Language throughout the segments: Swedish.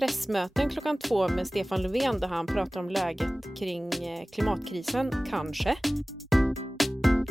pressmöten klockan två med Stefan Löfven där han pratar om läget kring eh, klimatkrisen, kanske.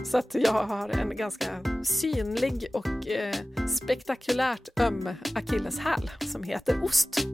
Så att jag har en ganska synlig och eh, spektakulärt öm akilleshäl som heter ost.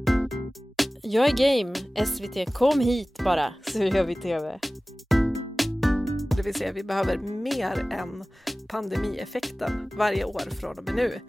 Jag är game. SVT, kom hit bara så gör vi TV. Det vill säga vi behöver mer än pandemieffekten varje år från och med nu.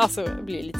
Alltså, jag blir det.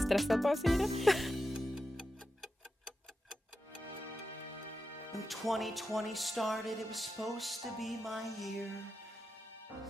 When 2020 started, it was supposed to be my year.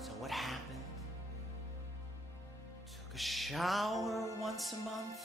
So what happened? Took a shower once a month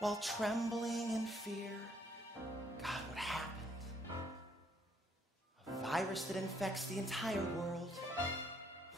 while trembling in fear. God, what happened? A virus that infects the entire world.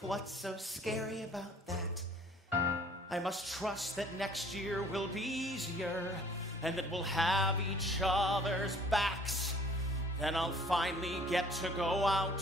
What's so scary about that? I must trust that next year will be easier and that we'll have each other's backs. Then I'll finally get to go out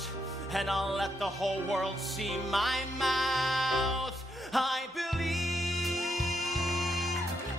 and I'll let the whole world see my mouth. I believe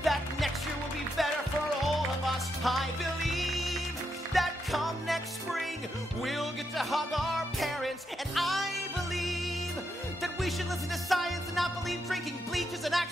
that next year will be better for all of us. I believe that come next spring we'll get to hug our parents. And I believe that we should listen to science and not believe drinking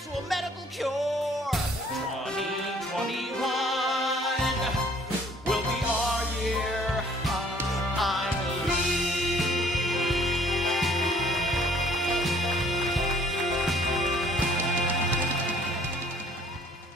to a medical cure. 2021 will be our year. I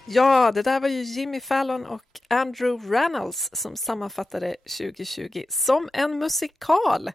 Ja, det där var ju Jimmy Fallon och Andrew Reynolds som sammanfattade 2020 som en musikal.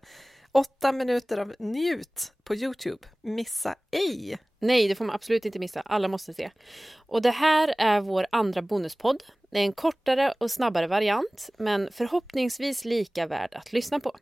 Åtta minuter av njut på Youtube. Missa ej! Nej, det får man absolut inte missa. Alla måste se. Och det här är vår andra bonuspodd. Det är en kortare och snabbare variant, men förhoppningsvis lika värd att lyssna på.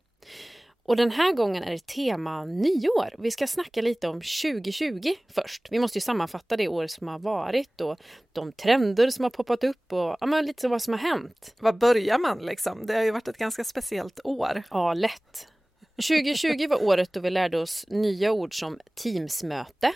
Och den här gången är det tema nyår. Vi ska snacka lite om 2020 först. Vi måste ju sammanfatta det år som har varit och de trender som har poppat upp och ja, lite så vad som har hänt. Var börjar man liksom? Det har ju varit ett ganska speciellt år. Ja, lätt. 2020 var året då vi lärde oss nya ord som Teamsmöte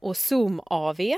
och Zoom-AV.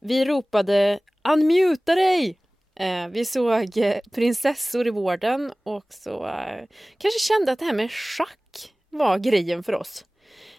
Vi ropade “Unmuta dig!” eh, Vi såg eh, prinsessor i vården och så eh, kanske kände att det här med schack var grejen för oss.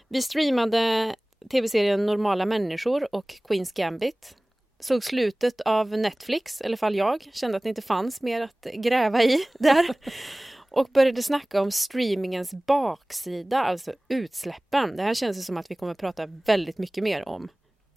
Vi streamade tv-serien Normala människor och Queens Gambit. Såg slutet av Netflix, eller fall jag. Kände att det inte fanns mer att gräva i där. Och började snacka om streamingens baksida, alltså utsläppen. Det här känns det som att vi kommer att prata väldigt mycket mer om,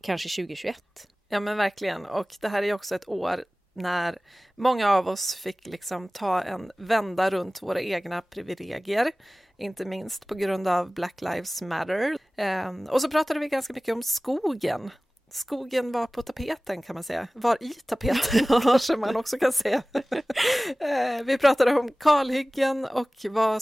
kanske 2021. Ja men verkligen, och det här är också ett år när många av oss fick liksom ta en vända runt våra egna privilegier, inte minst på grund av Black Lives Matter. Ehm, och så pratade vi ganska mycket om skogen. Skogen var på tapeten kan man säga, var i tapeten kanske man också kan säga. Ehm, vi pratade om kalhyggen och vad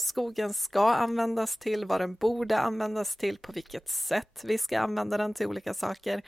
skogen ska användas till, vad den borde användas till, på vilket sätt vi ska använda den till olika saker.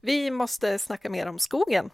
Vi måste snacka mer om skogen.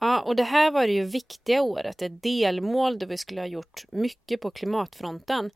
Ja, och det här var det ju viktiga året, ett delmål då vi skulle ha gjort mycket på klimatfronten.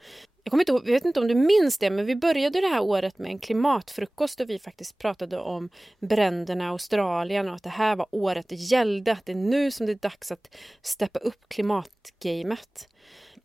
Jag, kommer inte ihåg, jag vet inte om du minns det, men vi började det här året med en klimatfrukost där vi faktiskt pratade om bränderna i Australien och att det här var året det gällde, att det är nu som det är dags att steppa upp klimatgamet.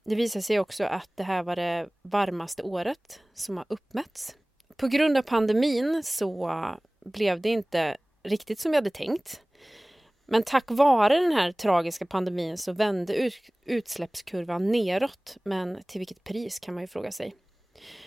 Det visade sig också att det här var det varmaste året som har uppmätts. På grund av pandemin så blev det inte riktigt som vi hade tänkt. Men tack vare den här tragiska pandemin så vände utsläppskurvan neråt. Men till vilket pris kan man ju fråga sig.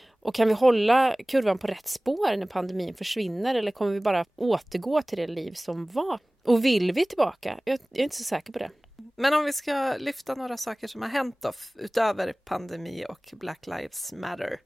Och kan vi hålla kurvan på rätt spår när pandemin försvinner eller kommer vi bara återgå till det liv som var? Och vill vi tillbaka? Jag är inte så säker på det. Men om vi ska lyfta några saker som har hänt då, utöver pandemi och Black Lives Matter.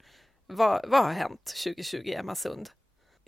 Vad, vad har hänt 2020, Emma Sund?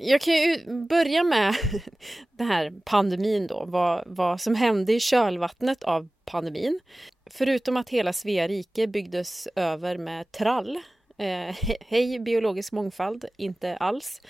Jag kan ju börja med den här pandemin då, vad, vad som hände i kölvattnet av pandemin. Förutom att hela Svea rike byggdes över med trall, eh, hej biologisk mångfald, inte alls,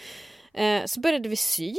eh, så började vi sy,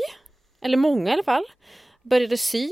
eller många i alla fall, började sy,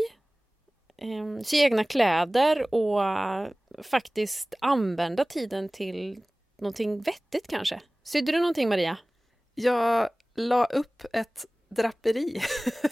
eh, sy egna kläder och faktiskt använda tiden till någonting vettigt kanske. Sydde du någonting Maria? Jag la upp ett draperi.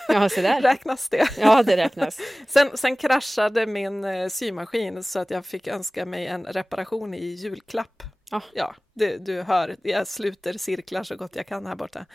Ja, så där. Räknas det? Ja, det räknas. Sen, sen kraschade min eh, symaskin så att jag fick önska mig en reparation i julklapp. Ah. Ja, du, du hör, jag sluter cirklar så gott jag kan här borta.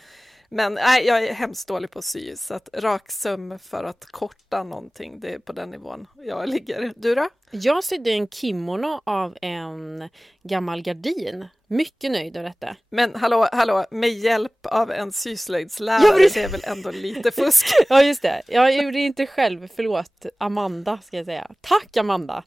Men nej, jag är hemskt dålig på att sy, så att rak söm för att korta någonting, det är på den nivån jag ligger. Du då? Jag sydde en kimono av en gammal gardin. Mycket nöjd av detta. Men hallå, hallå, med hjälp av en syslöjdslärare, Ja, det är väl ändå lite fusk? Ja, just det. Jag gjorde det inte själv. Förlåt, Amanda ska jag säga. Tack Amanda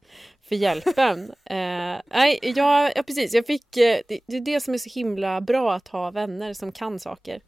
för hjälpen. eh, nej, jag, ja, precis. Jag fick, eh, det, det är det som är så himla bra att ha vänner som kan saker.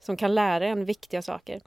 Som kan lära en viktiga saker.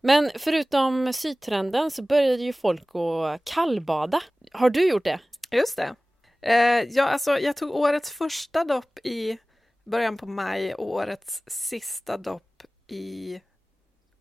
Men förutom sytrenden så började ju folk att kallbada. Har du gjort det? Just det. Eh, ja, alltså, jag tog årets första dopp i början på maj och årets sista dopp i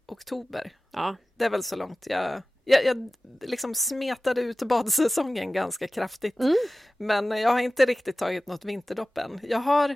oktober. Ja. Det är väl så långt jag... Jag, jag liksom smetade ut badsäsongen ganska kraftigt. Mm. Men jag har inte riktigt tagit något vinterdopp än. Jag har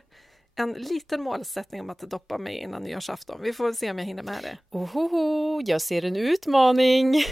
en liten målsättning om att doppa mig innan nyårsafton. Vi får se om jag hinner med det. Ohoho, jag ser en utmaning.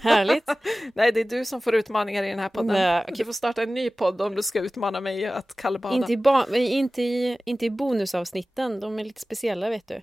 Härligt. Nej, det är du som får utmaningar i den här podden. Nej. Du får starta en ny podd om du ska utmana mig att kallbada. Inte i, ba- inte, i, inte i bonusavsnitten, de är lite speciella vet du.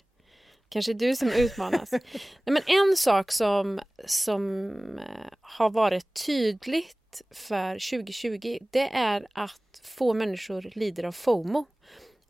Kanske du som utmanas. Nej, men en sak som, som eh, har varit tydligt för 2020 det är att få människor lider av FOMO.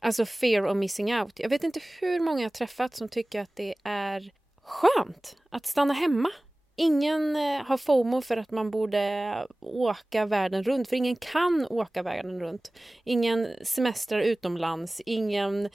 Alltså fear of missing out. Jag vet inte hur många jag träffat som tycker att det är skönt att stanna hemma. Ingen eh, har FOMO för att man borde åka världen runt, för ingen kan åka världen runt. Ingen semestrar utomlands, ingen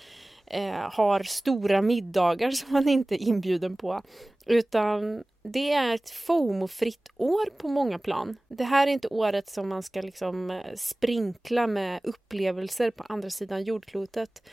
eh, har stora middagar som man inte är inbjuden på. Utan det är ett FOMO-fritt år på många plan. Det här är inte året som man ska liksom eh, sprinkla med upplevelser på andra sidan jordklotet.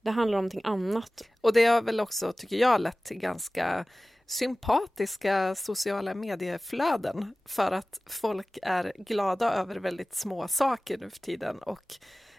Det handlar om någonting annat. Och det har väl också, tycker jag, lett till ganska sympatiska sociala medieflöden för att folk är glada över väldigt små saker nu för tiden och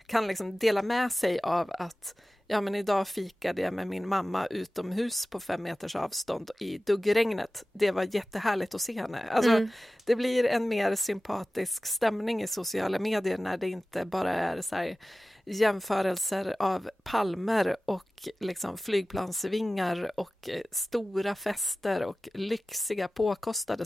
kan liksom dela med sig av att ja, men idag fikade jag med min mamma utomhus på fem meters avstånd i duggregnet. Det var jättehärligt att se henne. Alltså, Mm. Det blir en mer sympatisk stämning i sociala medier när det inte bara är så här jämförelser av palmer och liksom flygplansvingar och eh, stora fester och lyxiga påkostade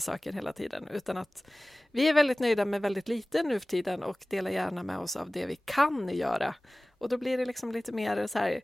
saker hela tiden, utan att vi är väldigt nöjda med väldigt lite nu för tiden och delar gärna med oss av det vi kan göra. Och då blir det liksom lite mer så här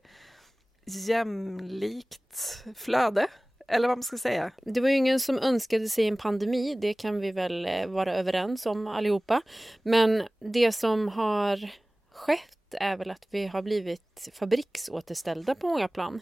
jämlikt flöde, eller vad man ska säga. Det var ju ingen som önskade sig en pandemi, det kan vi väl eh, vara överens om allihopa. Men det som har skett är väl att vi har blivit fabriksåterställda på många plan.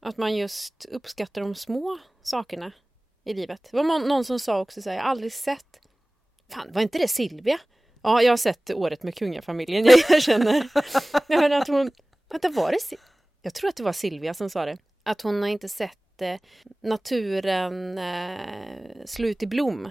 Att man just uppskattar de små sakerna i livet. Det var någon som sa också så här, jag har aldrig sett... Fan, var inte det Silvia? Ja, jag har sett Året med kungafamiljen, jag erkänner. Jag hörde att hon... Vänta, var det... Jag tror att det var Silvia som sa det. Att hon har inte sett eh, naturen eh, slå ut i blom.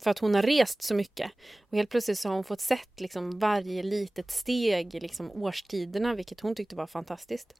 För att hon har rest så mycket. Och helt plötsligt så har hon fått sett liksom varje litet steg i liksom årstiderna, vilket hon tyckte var fantastiskt.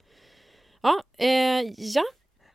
Ja, eh, ja.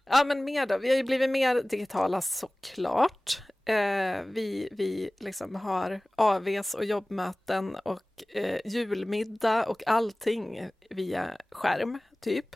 Ja, men mer då. Vi har ju blivit mer digitala såklart. Eh, vi vi liksom har AVs och jobbmöten och eh, julmiddag och allting via skärm, typ.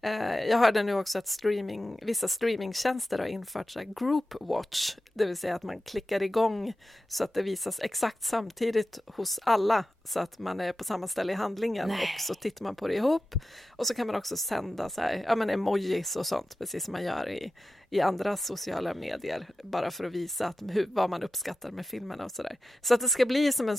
Eh, jag hörde nu också att streaming, vissa streamingtjänster har infört så här group watch, det vill säga att man klickar igång så att det visas exakt samtidigt hos alla så att man är på samma ställe i handlingen Nej. och så tittar man på det ihop och så kan man också sända så här, ja, men emojis och sånt, precis som man gör i, i andra sociala medier, bara för att visa att, hur, vad man uppskattar med filmerna och så där. Så att det ska bli som en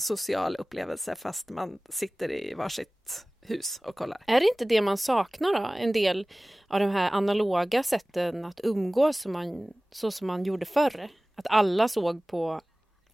social upplevelse fast man sitter i varsitt hus och kollar. Är det inte det man saknar då? En del av de här analoga sätten att umgås som man, så som man gjorde förr. Att alla såg på...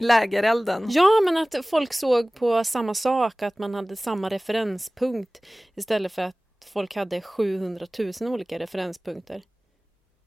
Lägerelden. Ja, men att folk såg på samma sak, att man hade samma referenspunkt istället för att folk hade 700 000 olika referenspunkter.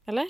Eller?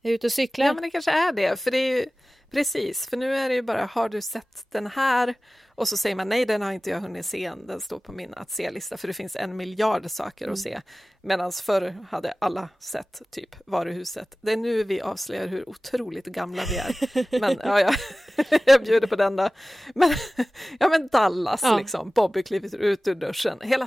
Jag är ute och cyklar. Ja, men det kanske är det. För det är ju, precis, för nu är det ju bara, har du sett den här? Och så säger man nej, den har inte jag hunnit se än, den står på min att se-lista, för det finns en miljard saker mm. att se. Medan förr hade alla sett typ varuhuset. Det är nu vi avslöjar hur otroligt gamla vi är. Men ja, ja. jag bjuder på den då. Men, ja, men Dallas, ja. liksom. Bobby klivit ut ur duschen. Hela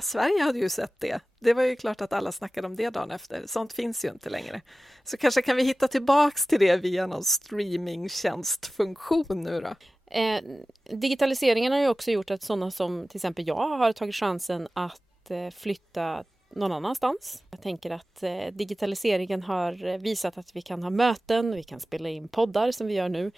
Sverige hade ju sett det. Det var ju klart att alla snackade om det dagen efter. Sånt finns ju inte längre. Så kanske kan vi hitta tillbaks till det via någon streamingtjänstfunktion nu då? Eh, digitaliseringen har ju också gjort att sådana som till exempel jag har tagit chansen att eh, flytta någon annanstans. Jag tänker att eh, digitaliseringen har visat att vi kan ha möten, vi kan spela in poddar som vi gör nu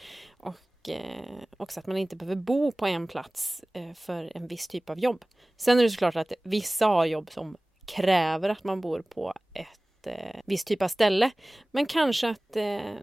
och eh, också att man inte behöver bo på en plats eh, för en viss typ av jobb. Sen är det såklart att vissa har jobb som kräver att man bor på ett eh, viss typ av ställe. Men kanske att eh,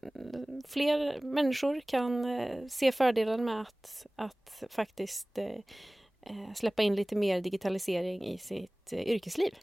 fler människor kan eh, se fördelen med att, att faktiskt eh, eh, släppa in lite mer digitalisering i sitt eh, yrkesliv.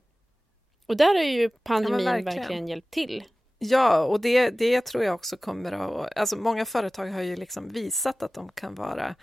Och där har ju pandemin ja, verkligen. verkligen hjälpt till. Ja, och det, det tror jag också kommer att... Alltså många företag har ju liksom visat att de kan vara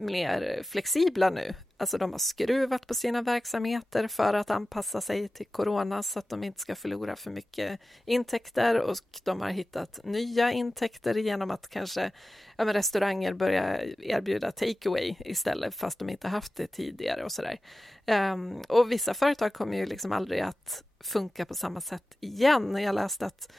mer flexibla nu. Alltså de har skruvat på sina verksamheter för att anpassa sig till corona så att de inte ska förlora för mycket intäkter och de har hittat nya intäkter genom att kanske ja, restauranger börjar erbjuda takeaway istället fast de inte haft det tidigare och sådär. Um, och vissa företag kommer ju liksom aldrig att funka på samma sätt igen. Jag läste att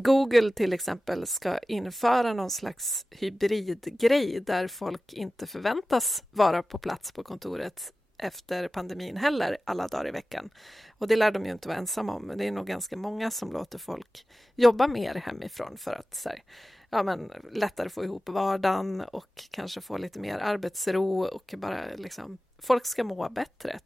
Google till exempel ska införa någon slags hybridgrej där folk inte förväntas vara på plats på kontoret efter pandemin heller, alla dagar i veckan. Och det lär de ju inte vara ensamma om, men det är nog ganska många som låter folk jobba mer hemifrån för att så här, ja, men, lättare få ihop vardagen och kanske få lite mer arbetsro och bara liksom, folk ska må bättre,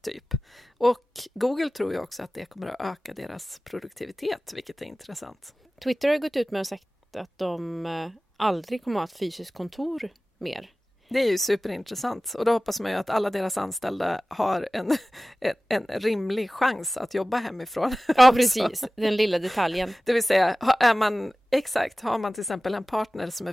typ. Och Google tror ju också att det kommer att öka deras produktivitet, vilket är intressant. Twitter har gått ut med och sagt att de eh, aldrig kommer att ha ett fysiskt kontor mer. Det är ju superintressant och då hoppas man ju att alla deras anställda har en, en, en rimlig chans att jobba hemifrån. Ja, precis. Den lilla detaljen. Det vill säga, är man exakt, har man till exempel en partner som är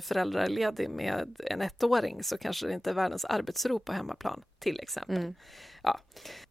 föräldraledig med en ettåring så kanske det inte är världens arbetsro på hemmaplan, till exempel. Mm. Ja.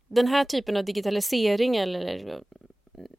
Den här typen av digitalisering eller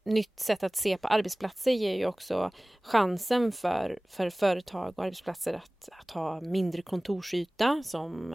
nytt sätt att se på arbetsplatser ger ju också chansen för, för företag och arbetsplatser att, att ha mindre kontorsyta som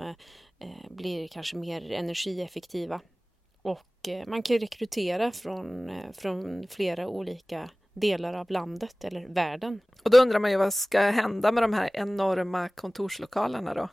eh, blir kanske mer energieffektiva. Och eh, man kan rekrytera från, eh, från flera olika delar av landet eller världen. Och då undrar man ju vad ska hända med de här enorma kontorslokalerna då?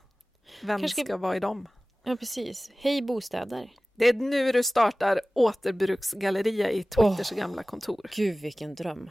Vem Kanske... ska vara i dem? Ja, precis. Hej bostäder! Det är nu du startar återbruksgalleria i Twitters oh, gamla kontor. Gud, vilken dröm!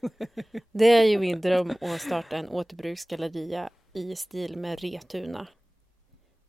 det är ju min dröm att starta en återbruksgalleria i stil med Retuna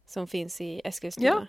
som finns i Eskilstuna. Ja.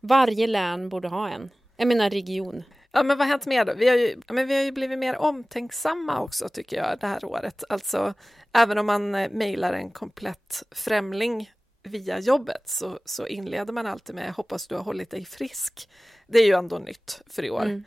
Varje län borde ha en. Jag menar region. Ja, men vad har hänt mer då? Vi har, ju, men vi har ju blivit mer omtänksamma också, tycker jag, det här året. Alltså, även om man eh, mejlar en komplett främling via jobbet så, så inleder man alltid med hoppas du har hållit dig frisk. Det är ju ändå nytt för i år. Mm.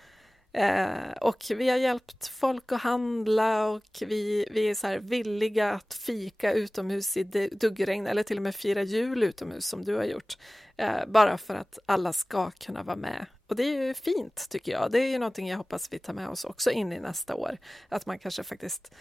Eh, och vi har hjälpt folk att handla och vi, vi är så villiga att fika utomhus i duggregn eller till och med fira jul utomhus som du har gjort. Eh, bara för att alla ska kunna vara med. Och det är ju fint tycker jag. Det är ju någonting jag hoppas vi tar med oss också in i nästa år. Att man kanske faktiskt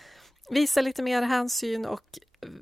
visar lite mer hänsyn och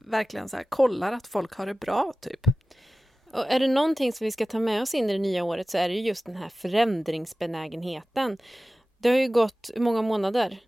verkligen så här, kollar att folk har det bra, typ. Och är det någonting som vi ska ta med oss in i det nya året så är det just den här förändringsbenägenheten. Det har ju gått många månader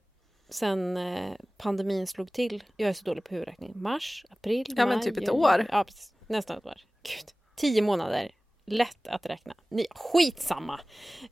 sedan eh, pandemin slog till. Jag är så dålig på huvudräkning. Mars, april, Ja, maj, men typ ett juni. år. Ja, precis. Nästan ett år. Gud. Tio månader. Lätt att räkna. Ni, skitsamma!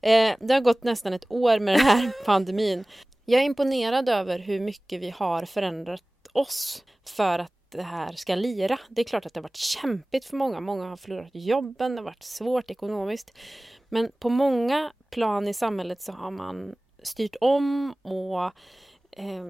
Eh, det har gått nästan ett år med den här pandemin. Jag är imponerad över hur mycket vi har förändrat oss för att det här ska lira. Det är klart att det har varit kämpigt för många. Många har förlorat jobben, det har varit svårt ekonomiskt. Men på många plan i samhället så har man styrt om och eh,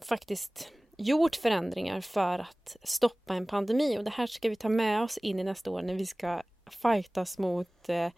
faktiskt gjort förändringar för att stoppa en pandemi. Och det här ska vi ta med oss in i nästa år när vi ska fightas mot eh,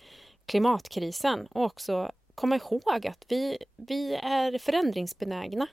klimatkrisen och också komma ihåg att vi, vi är förändringsbenägna.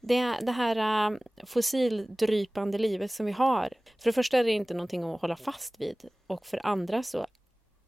Det, det här äh, fossildrypande livet som vi har. För det första är det inte någonting att hålla fast vid och för andra så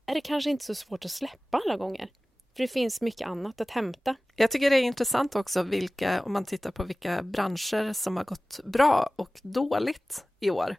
är det kanske inte så svårt att släppa alla gånger. För det finns mycket annat att hämta. Jag tycker det är intressant också vilka, om man tittar på vilka branscher som har gått bra och dåligt i år.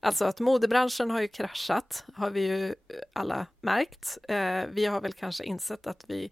Alltså att modebranschen har ju kraschat, har vi ju alla märkt. Eh, vi har väl kanske insett att vi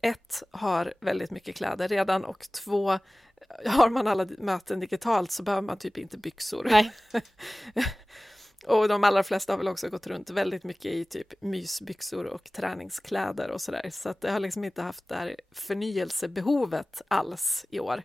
ett, har väldigt mycket kläder redan och två, har man alla möten digitalt så behöver man typ inte byxor. Och de allra flesta har väl också gått runt väldigt mycket i typ mysbyxor och träningskläder och sådär. Så att det har liksom inte haft det här förnyelsebehovet alls i år.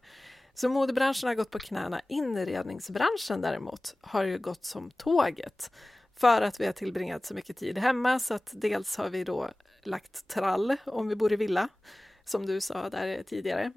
Så modebranschen har gått på knäna. Inredningsbranschen däremot har ju gått som tåget för att vi har tillbringat så mycket tid hemma så att dels har vi då lagt trall om vi bor i villa, som du sa där tidigare.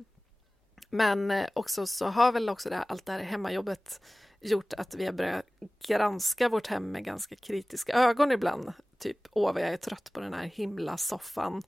Men eh, också så har väl också det här, allt det här hemmajobbet gjort att vi har börjat granska vårt hem med ganska kritiska ögon ibland. Typ, åh vad jag är trött på den här himla soffan.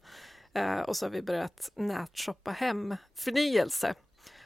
Eh, och så har vi börjat nätshoppa hem förnyelse.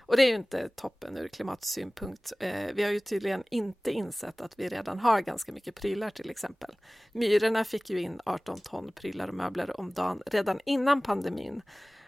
Och det är ju inte toppen ur klimatsynpunkt. Eh, vi har ju tydligen inte insett att vi redan har ganska mycket prylar till exempel. Myrorna fick ju in 18 ton prylar och möbler om dagen redan innan pandemin.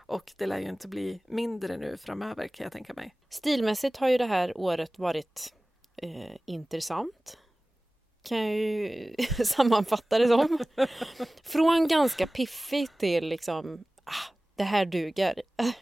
Och det lär ju inte bli mindre nu framöver kan jag tänka mig. Stilmässigt har ju det här året varit eh, intressant. Kan jag ju sammanfatta det som. Från ganska piffigt till liksom, ah, det här duger.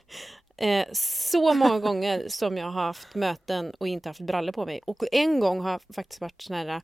Eh, så många gånger som jag har haft möten och inte haft brallor på mig. Och en gång har jag faktiskt varit sån här,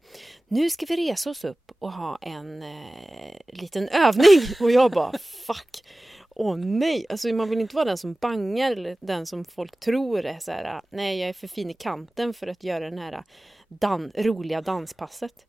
nu ska vi resa oss upp och ha en eh, liten övning. Och jag bara, fuck. Åh nej! Alltså man vill inte vara den som bangar eller den som folk tror är så här, nej jag är för fin i kanten för att göra den här dan roliga danspasset.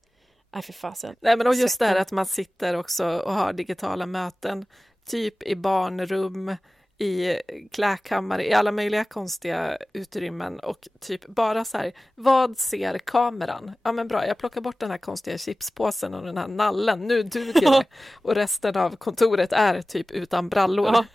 Nej för fasen. Nej men och just det här att man sitter också och har digitala möten, typ i barnrum, i klädkammare, i alla möjliga konstiga utrymmen och typ bara så här, vad ser kameran? Ja men bra, jag plockar bort den här konstiga chipspåsen och den här nallen, nu duger det. Och resten av kontoret är typ utan brallor. Ja.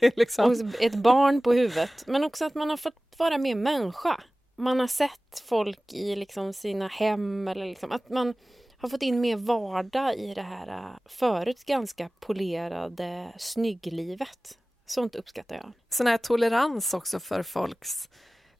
liksom... Och ett barn på huvudet, men också att man har fått vara mer människa. Man har sett folk i liksom sina hem eller liksom att man har fått in mer vardag i det här äh, förut ganska polerade snygglivet. Sånt uppskattar jag. Sån här tolerans också för folks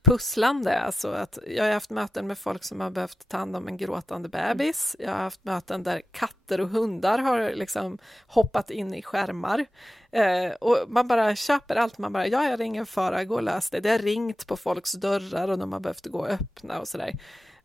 pusslande. Alltså att jag har haft möten med folk som har behövt ta hand om en gråtande bebis. Jag har haft möten där katter och hundar har liksom hoppat in i skärmar. Eh, och man bara köper allt. Man bara, ja, jag ringer fara, gå och lös det. Det har ringt på folks dörrar och de har behövt gå och öppna och sådär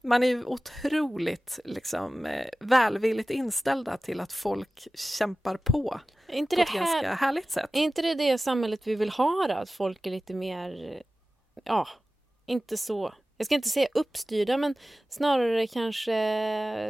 man är otroligt liksom, eh, välvilligt inställda till att folk kämpar på inte på ett här, ganska härligt sätt. Är inte det det samhället vi vill ha då? Att folk är lite mer, ja, inte så, jag ska inte säga uppstyrda, men snarare kanske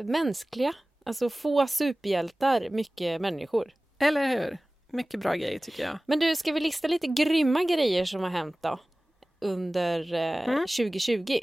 mänskliga. Alltså få superhjältar, mycket människor. Eller hur? Mycket bra grejer tycker jag. Men du, ska vi lista lite grymma grejer som har hänt då? Under eh, mm. 2020?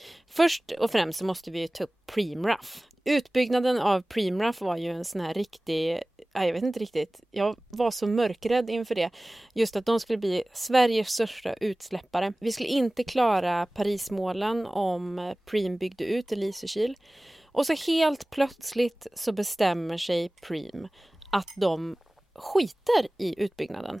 Först och främst så måste vi ta upp Preemraff. Utbyggnaden av Preemraff var ju en sån här riktig... Jag vet inte riktigt. Jag var så mörkrädd inför det. Just att de skulle bli Sveriges största utsläppare. Vi skulle inte klara Parismålen om Preem byggde ut i Lysekil. Och så helt plötsligt så bestämmer sig Preem att de skiter i utbyggnaden.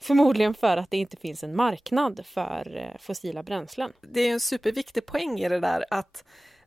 Förmodligen för att det inte finns en marknad för eh, fossila bränslen. Det är en superviktig poäng i det där att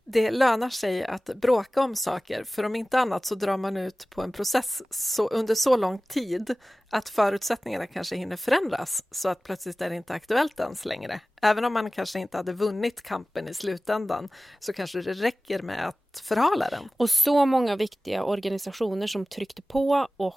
det lönar sig att bråka om saker, för om inte annat så drar man ut på en process så, under så lång tid att förutsättningarna kanske hinner förändras så att plötsligt är det inte aktuellt ens längre. Även om man kanske inte hade vunnit kampen i slutändan så kanske det räcker med att förhala den. Och så många viktiga organisationer som tryckte på och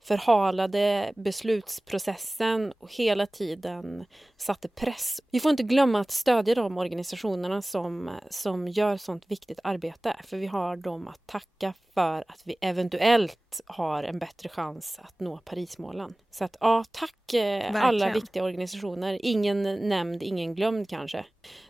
förhalade beslutsprocessen och hela tiden satte press. Vi får inte glömma att stödja de organisationerna som, som gör sånt viktigt arbete för vi har dem att tacka för att vi eventuellt har en bättre chans att nå Parismålen. Så att ja, tack eh, alla viktiga organisationer. Ingen nämnd, ingen glömd kanske.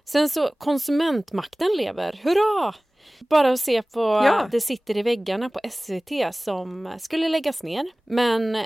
Sen så konsumentmakten lever. Hurra! Bara att se på ja. Det sitter i väggarna på SVT som skulle läggas ner. Men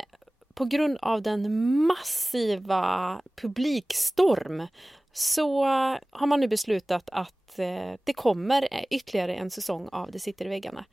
på grund av den massiva publikstorm så har man nu beslutat att eh, det kommer ytterligare en säsong av Det sitter i väggarna.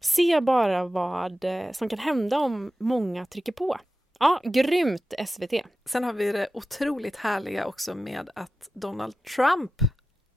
Se bara vad eh, som kan hända om många trycker på. Ja, grymt SVT! Sen har vi det otroligt härliga också med att Donald Trump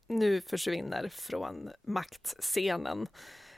nu försvinner från maktscenen.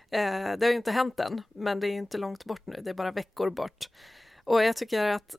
Eh, det har ju inte hänt än, men det är inte långt bort nu, det är bara veckor bort. Och jag tycker att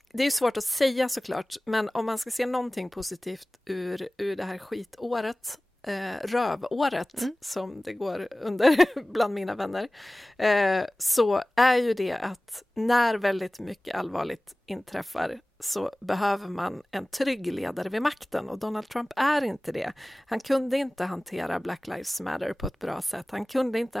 det är svårt att säga såklart, men om man ska se någonting positivt ur, ur det här skitåret eh, rövåret, mm. som det går under bland mina vänner, eh, så är ju det att när väldigt mycket allvarligt inträffar så behöver man en trygg ledare vid makten och Donald Trump är inte det. Han kunde inte hantera Black Lives Matter på ett bra sätt. Han kunde inte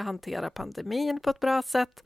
hantera pandemin på ett bra sätt.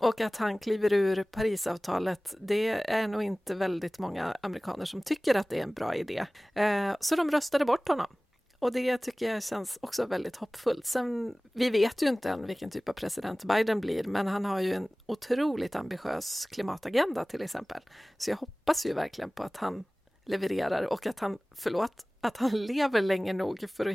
Och att han kliver ur Parisavtalet, det är nog inte väldigt många amerikaner som tycker att det är en bra idé. Eh, så de röstade bort honom. Och det tycker jag känns också väldigt hoppfullt. Sen, vi vet ju inte än vilken typ av president Biden blir, men han har ju en otroligt ambitiös klimatagenda till exempel. Så jag hoppas ju verkligen på att han levererar och att han, förlåt, att han lever länge nog för att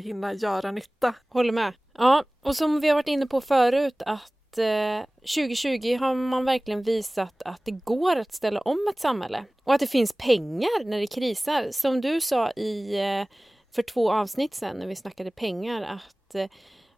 hinna göra nytta. Håller med. Ja, och som vi har varit inne på förut att eh, 2020 har man verkligen visat att det går att ställa om ett samhälle och att det finns pengar när det krisar. Som du sa i eh, för två avsnitt sen när vi snackade pengar att eh,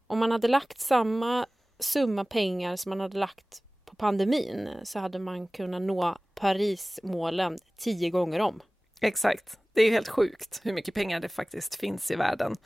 om man hade lagt samma summa pengar som man hade lagt på pandemin så hade man kunnat nå Parismålen tio gånger om. Exakt. Det är helt sjukt hur mycket pengar det faktiskt finns i världen.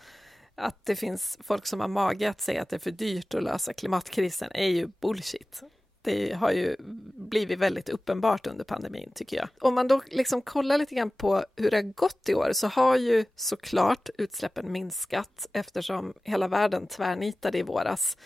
Att det finns folk som har mage att säga att det är för dyrt att lösa klimatkrisen är ju bullshit. Det har ju blivit väldigt uppenbart under pandemin, tycker jag. Om man då liksom kollar lite grann på hur det har gått i år så har ju såklart utsläppen minskat eftersom hela världen tvärnitade i våras.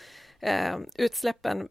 Eh, utsläppen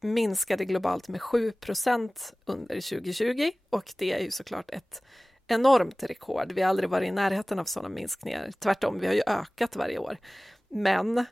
minskade globalt med 7% under 2020 och det är ju såklart ett enormt rekord. Vi har aldrig varit i närheten av sådana minskningar. Tvärtom, vi har ju ökat varje år. Men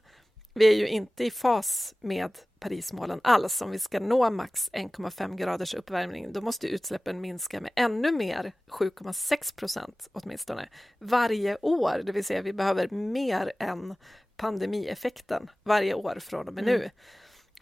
vi är ju inte i fas med Parismålen alls. Om vi ska nå max 1,5 graders uppvärmning, då måste utsläppen minska med ännu mer, 7,6 procent åtminstone, varje år. Det vill säga, vi behöver mer än pandemieffekten varje år från och med mm. nu.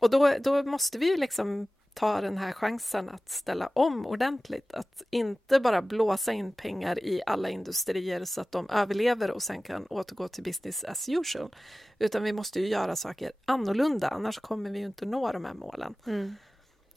Och då, då måste vi ju liksom ta den här chansen att ställa om ordentligt. Att inte bara blåsa in pengar i alla industrier så att de överlever och sen kan återgå till business as usual. Utan vi måste ju göra saker annorlunda, annars kommer vi ju inte nå de här målen. Mm.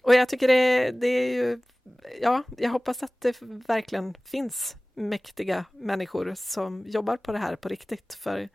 Och jag tycker det, det är ju... Ja, jag hoppas att det verkligen finns mäktiga människor som jobbar på det här på riktigt. För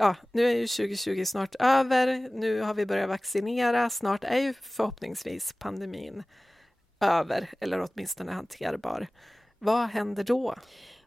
ja, nu är ju 2020 snart över, nu har vi börjat vaccinera, snart är ju förhoppningsvis pandemin över, eller åtminstone hanterbar. Vad händer då?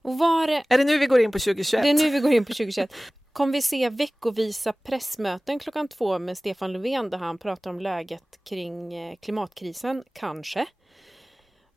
Och var. Är det nu vi går in på 2021? Det är nu vi går in på 2021. Kommer vi se veckovisa pressmöten klockan två med Stefan Löfven där han pratar om läget kring eh, klimatkrisen? Kanske.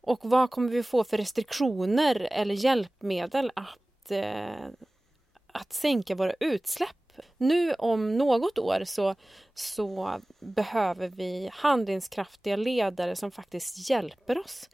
Och vad kommer vi få för restriktioner eller hjälpmedel att, eh, att sänka våra utsläpp? Nu om något år så, så behöver vi handlingskraftiga ledare som faktiskt hjälper oss.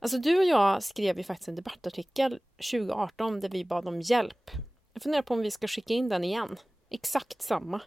Alltså du och jag skrev ju faktiskt en debattartikel 2018 där vi bad om hjälp. Jag funderar på om vi ska skicka in den igen. Exakt samma.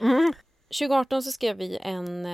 Mm. 2018 så skrev vi en,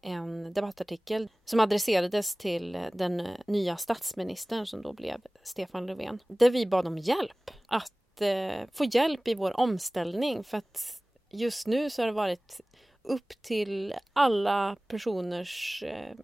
en debattartikel som adresserades till den nya statsministern som då blev Stefan Löfven. Där vi bad om hjälp att eh, få hjälp i vår omställning för att just nu så har det varit upp till alla personers eh,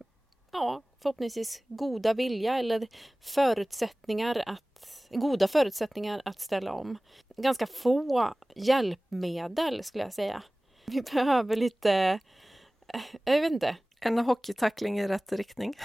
ja, förhoppningsvis goda vilja eller förutsättningar att, goda förutsättningar att ställa om. Ganska få hjälpmedel skulle jag säga. Vi behöver lite, eh, jag vet inte, en hockeytackling i rätt riktning.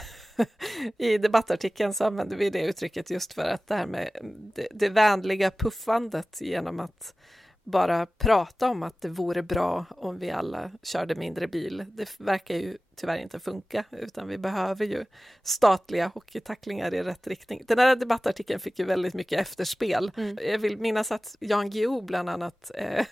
I debattartikeln så använder vi det uttrycket just för att det här med det, det vänliga puffandet genom att bara prata om att det vore bra om vi alla körde mindre bil. Det verkar ju tyvärr inte funka, utan vi behöver ju statliga hockeytacklingar i rätt riktning. Den här debattartikeln fick ju väldigt mycket efterspel. Mm. Jag vill minnas att Jan Guillou bland annat eh,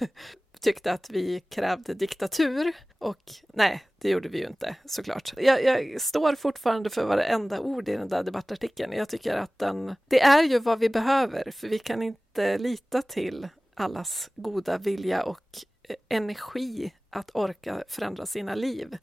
tyckte att vi krävde diktatur. Och nej, det gjorde vi ju inte såklart. Jag, jag står fortfarande för varenda ord i den där debattartikeln. Jag tycker att den, det är ju vad vi behöver, för vi kan inte lita till allas goda vilja och eh, energi att orka förändra sina liv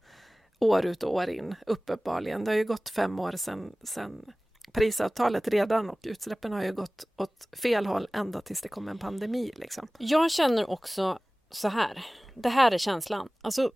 år ut och år in, uppenbarligen. Det har ju gått fem år sedan, sedan Parisavtalet redan och utsläppen har ju gått åt fel håll ända tills det kom en pandemi. Liksom. Jag känner också så här. Det här är känslan. Alltså,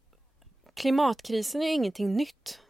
klimatkrisen är ingenting nytt.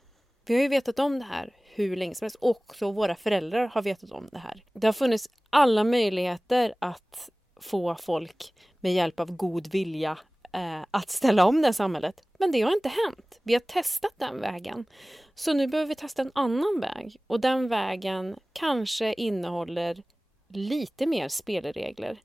Vi har ju vetat om det här hur länge som helst. Också våra föräldrar har vetat om det här. Det har funnits alla möjligheter att få folk med hjälp av god vilja eh, att ställa om det samhället. Men det har inte hänt. Vi har testat den vägen. Så nu behöver vi testa en annan väg. Och den vägen kanske innehåller lite mer spelregler.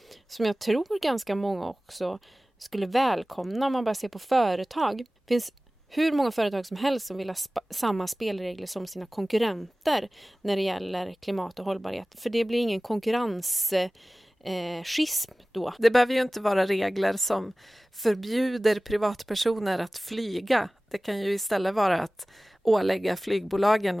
Som jag tror ganska många också skulle välkomna om man bara ser på företag. Det finns hur många företag som helst som vill ha sp samma spelregler som sina konkurrenter när det gäller klimat och hållbarhet. För det blir ingen konkurrens eh, schism då. Det behöver ju inte vara regler som förbjuder privatpersoner att flyga. Det kan ju istället vara att ålägga flygbolagen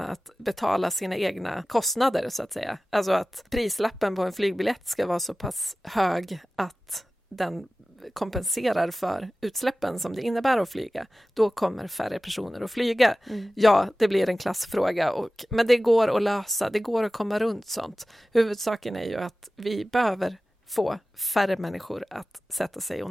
att betala sina egna kostnader, så att säga. Alltså att prislappen på en flygbiljett ska vara så pass hög att den kompenserar för utsläppen som det innebär att flyga, då kommer färre personer att flyga. Mm. Ja, det blir en klassfråga, och, men det går att lösa, det går att komma runt sånt. Huvudsaken är ju att vi behöver få färre människor att sätta sig och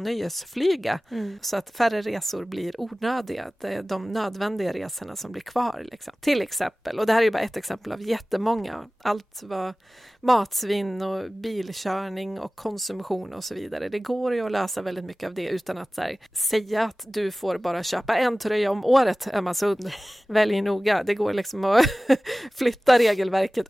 nöjesflyga mm. så att färre resor blir onödiga. Det är de nödvändiga resorna som blir kvar. Liksom. Till exempel, och det här är bara ett exempel av jättemånga, allt vad matsvinn och bilkörning och konsumtion och så vidare. Det går ju att lösa väldigt mycket av det utan att här, säga att du får bara köpa en tröja om året, Emma Sund. Välj noga. Det går liksom att flytta regelverket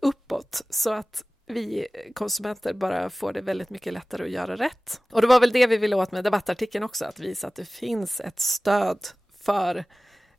uppåt så att vi konsumenter bara får det väldigt mycket lättare att göra rätt. Och det var väl det vi ville åt med debattartikeln också, att visa att det finns ett stöd för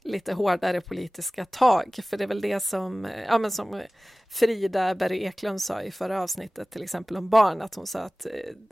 lite hårdare politiska tag. För det är väl det som, ja, men som Frida Berg Eklund sa i förra avsnittet, till exempel om barn, att hon sa att eh,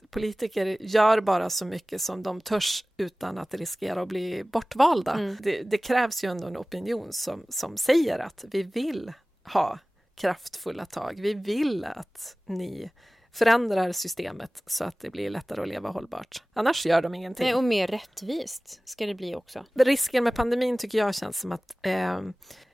politiker gör bara så mycket som de törs utan att riskera att bli bortvalda. Mm. Det, det, krävs ju ändå en opinion som, som säger att vi vill ha kraftfulla tag. Vi vill att ni förändrar systemet så att det blir lättare att leva hållbart. Annars gör de ingenting. Nej, och mer rättvist ska det bli också. Risken med pandemin tycker jag känns som att eh,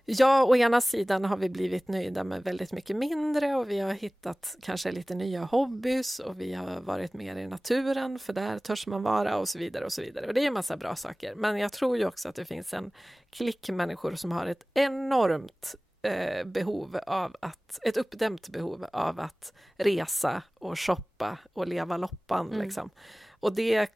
Ja, å ena sidan har vi blivit nöjda med väldigt mycket mindre och vi har hittat kanske lite nya hobbys och vi har varit mer i naturen för där törs man vara och så vidare och så vidare. Och det är en massa bra saker. Men jag tror ju också att det finns en klick människor som har ett enormt eh, behov av att, ett uppdämt behov av att resa och shoppa och leva loppan. Mm. Liksom. Och det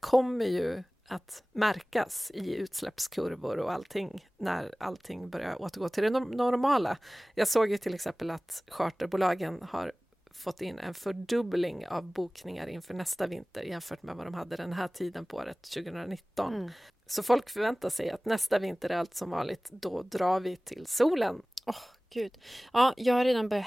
kommer ju att märkas i utsläppskurvor och allting när allting börjar återgå till det normala. Jag såg ju till exempel att charterbolagen har fått in en fördubbling av bokningar inför nästa vinter jämfört med vad de hade den här tiden på året 2019. Mm. Så folk förväntar sig att nästa vinter är allt som vanligt. Då drar vi till solen. Oh, Gud. Ja, jag har redan börjat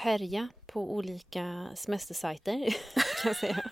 härja på olika semestersajter, kan jag säga.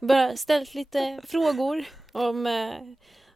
Bara ställt lite frågor om eh,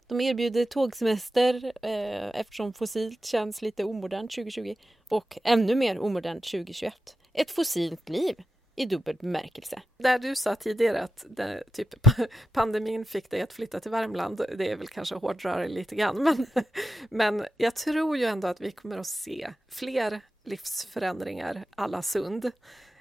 de erbjuder tågsemester eh, eftersom fossilt känns lite omodernt 2020 och ännu mer omodernt 2021. Ett fossilt liv i dubbel bemärkelse. Där du sa tidigare att det, typ, pandemin fick dig att flytta till Värmland, det är väl kanske att lite grann, men, men jag tror ju ändå att vi kommer att se fler livsförändringar alla sund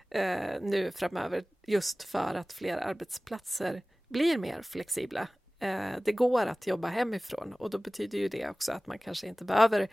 eh, nu framöver, just för att fler arbetsplatser blir mer flexibla. Eh, det går att jobba hemifrån och då betyder ju det också att man kanske inte behöver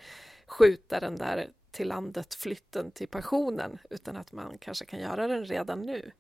skjuta den där till landet flytten till pensionen utan att man kanske kan göra den redan nu.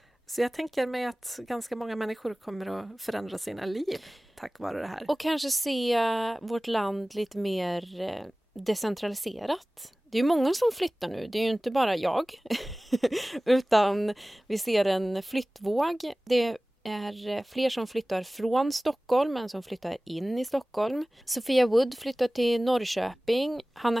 Så jag tänker mig att ganska många människor kommer att förändra sina liv tack vare det här. Och kanske se vårt land lite mer eh, decentraliserat. Det är ju många som flyttar nu, det är ju inte bara jag. Utan vi ser en flyttvåg. Det är eh, fler som flyttar från Stockholm än som flyttar in i Stockholm. Sofia Wood flyttar till Norrköping. Hanna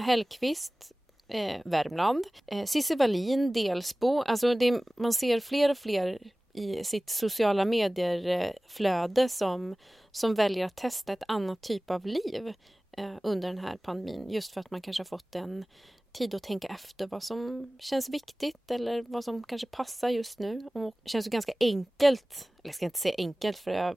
Hellqvist eh, Värmland. Eh, Cissi Wallin, Delsbo. Alltså det, man ser fler och fler i sitt sociala medier-flöde som, som väljer att testa ett annat typ av liv eh, under den här pandemin. Just för att man kanske har fått en tid att tänka efter vad som känns viktigt eller vad som kanske passar just nu. Och det känns ju ganska enkelt, eller jag ska inte säga enkelt för det har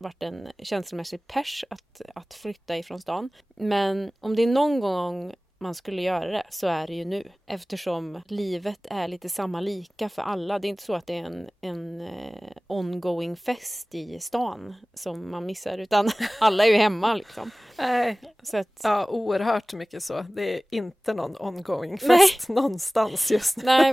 varit en känslomässig pers att, att flytta ifrån stan. Men om det är någon gång man skulle göra det så är det ju nu eftersom livet är lite samma lika för alla. Det är inte så att det är en, en eh, ongoing fest i stan som man missar utan alla är ju hemma liksom. Nej, Så att, ja, oerhört mycket så. Det är inte någon ongoing fest någonstans just nu. Nej,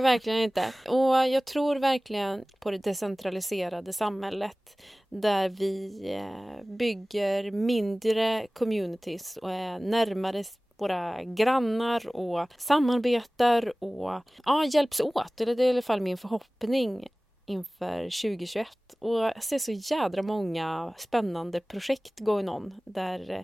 verkligen inte. Och jag tror verkligen på det decentraliserade samhället där vi eh, bygger mindre communities och är närmare våra grannar och samarbetar och ja, hjälps åt. Eller det är i alla fall min förhoppning inför 2021. Och jag ser så jädra många spännande projekt going on där eh,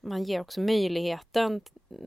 man ger också möjligheten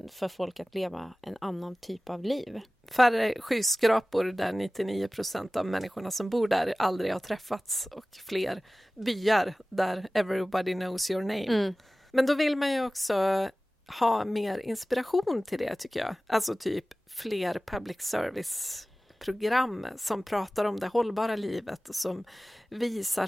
för folk att leva en annan typ av liv. Färre skyskrapor där 99 procent av människorna som bor där aldrig har träffats och fler byar där everybody knows your name. Mm. Men då vill man ju också ha mer inspiration till det, tycker jag. Alltså typ fler public service-program som pratar om det hållbara livet och som visar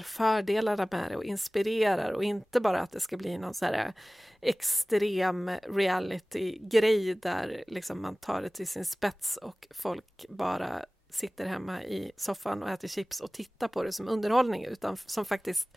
fördelarna med det och inspirerar och inte bara att det ska bli någon så här eh, extrem reality-grej där liksom man tar det till sin spets och folk bara sitter hemma i soffan och äter chips och tittar på det som underhållning utan som faktiskt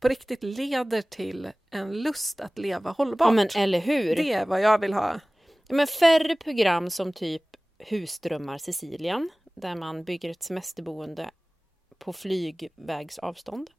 på riktigt leder till en lust att leva hållbart. Ja, men eller hur? Det är vad jag vill ha. Ja, Men färre program som typ Husdrömmar Sicilien där man bygger ett semesterboende på flygvägsavstånd.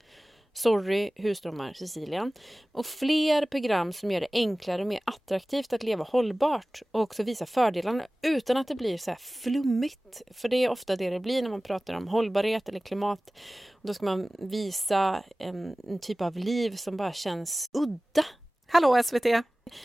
Sorry, Husdrömmar Sicilien. Och fler program som gör det enklare och mer attraktivt att leva hållbart och också visa fördelarna utan att det blir så här flummigt. För det är ofta det det blir när man pratar om hållbarhet eller klimat. Och då ska man visa en, en typ av liv som bara känns udda. Hallå SVT!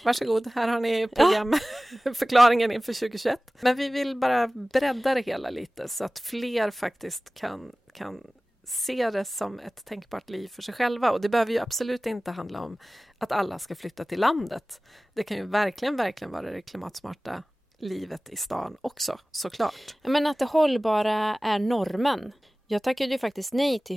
Varsågod, här har ni programförklaringen inför 2021. Men vi vill bara bredda det hela lite så att fler faktiskt kan, kan se det som ett tänkbart liv för sig själva. Och det behöver ju absolut inte handla om att alla ska flytta till landet. Det kan ju verkligen, verkligen vara det klimatsmarta livet i stan också, såklart. Men att det hållbara är normen. Jag tackade ju faktiskt nej till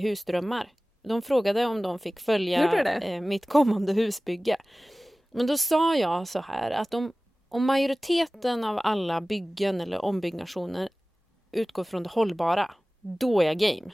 husdrömmar. De frågade om de fick följa eh, mitt kommande husbygge. Men då sa jag så här att om, om majoriteten av alla byggen eller ombyggnationer utgår från det hållbara, då är jag game.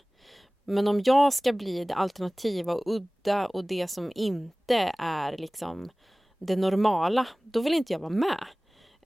Men om jag ska bli det alternativa och udda och det som inte är liksom det normala, då vill inte jag vara med.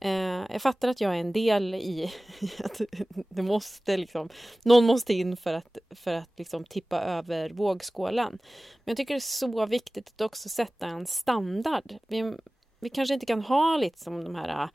Eh, jag fattar att jag är en del i att det måste liksom, någon måste in för att, för att liksom tippa över vågskålen. Men jag tycker det är så viktigt att också sätta en standard. Vi, vi kanske inte kan ha liksom de här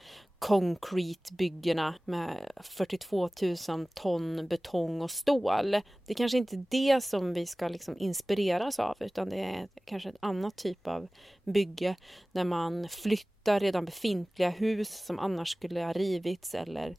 concrete-byggena med 42 000 ton betong och stål. Det är kanske inte det som vi ska liksom inspireras av utan det är kanske en annan typ av bygge där man flyttar redan befintliga hus som annars skulle ha rivits eller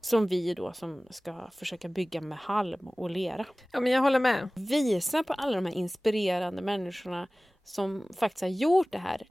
som vi då som ska försöka bygga med halm och lera. Ja, men jag håller med. Visa på alla de här inspirerande människorna som faktiskt har gjort det här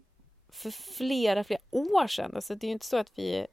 för flera, flera år sedan. Alltså det är ju inte så att vi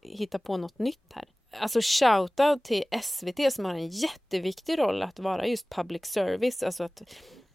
hittar på något nytt här. Alltså shoutout till SVT som har en jätteviktig roll att vara just public service, alltså att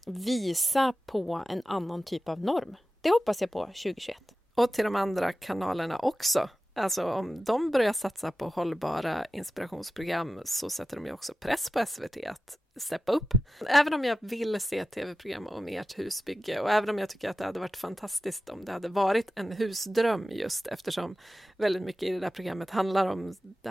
visa på en annan typ av norm. Det hoppas jag på 2021. Och till de andra kanalerna också. Alltså om de börjar satsa på hållbara inspirationsprogram så sätter de ju också press på SVT att steppa upp. Även om jag vill se tv-program om ert husbygge och även om jag tycker att det hade varit fantastiskt om det hade varit en husdröm just eftersom väldigt mycket i det där programmet handlar om det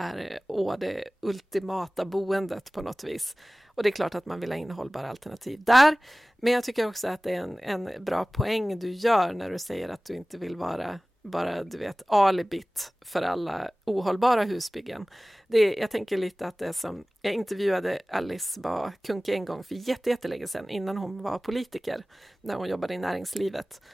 här, åh, det ultimata boendet på något vis. Och det är klart att man vill ha in hållbara alternativ där. Men jag tycker också att det är en, en bra poäng du gör när du säger att du inte vill vara bara, du vet, alibit för alla ohållbara husbyggen. Det är, jag tänker lite att det som, jag intervjuade Alice Bah Kuhnke en gång för jättelänge sedan, innan hon var politiker, när hon jobbade i näringslivet.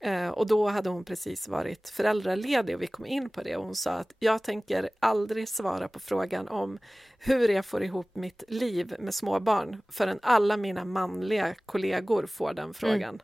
Eh, och då hade hon precis varit föräldraledig och vi kom in på det och hon sa att jag tänker aldrig svara på frågan om hur jag får ihop mitt liv med småbarn förrän alla mina manliga kollegor får den frågan.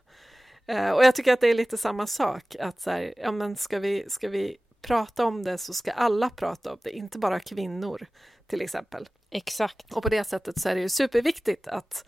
Eh, och jag tycker att det är lite samma sak, att så här, ja men ska vi, ska vi prata om det så ska alla prata om det, inte bara kvinnor till exempel. Exakt. Och på det sättet så är det ju superviktigt att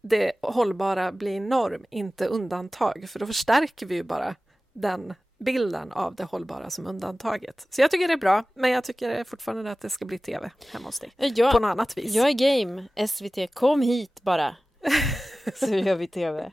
det hållbara blir norm, inte undantag, för då förstärker vi ju bara den bilden av det hållbara som undantaget. Så jag tycker det är bra, men jag tycker fortfarande att det ska bli tv hemma hos dig. Jag, På något annat vis. jag är game. SVT, kom hit bara. Så gör vi tv.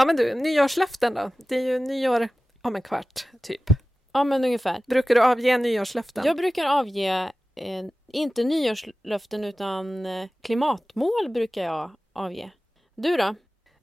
Ja men du, nyårslöften då? Det är ju nyår om en kvart, typ. Ja, men ungefär. Brukar du avge nyårslöften? Jag brukar avge, eh, inte nyårslöften, utan eh, klimatmål brukar jag avge. Du då?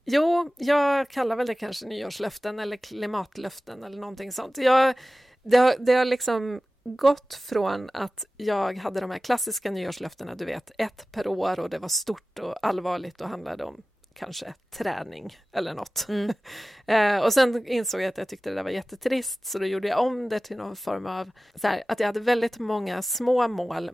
Jo, jag kallar väl det kanske nyårslöften eller klimatlöften eller någonting sånt. Jag, det, har, det har liksom gått från att jag hade de här klassiska nyårslöftena, du vet, ett per år och det var stort och allvarligt och handlade om kanske träning eller något. Mm. eh, och sen insåg jag att jag tyckte det där var jättetrist, så då gjorde jag om det till någon form av så här, att jag hade väldigt många små mål,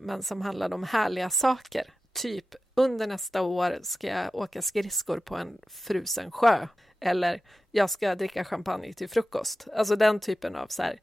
men som handlade om härliga saker. Typ, under nästa år ska jag åka skridskor på en frusen sjö. Eller jag ska dricka champagne till frukost. Alltså den typen av så här,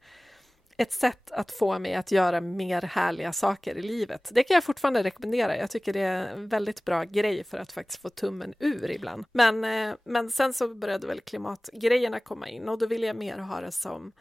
ett sätt att få mig att göra mer härliga saker i livet. Det kan jag fortfarande rekommendera. Jag tycker det är en väldigt bra grej för att faktiskt få tummen ur ibland. Men, eh, men sen så började väl klimatgrejerna komma in och då ville jag mer ha det som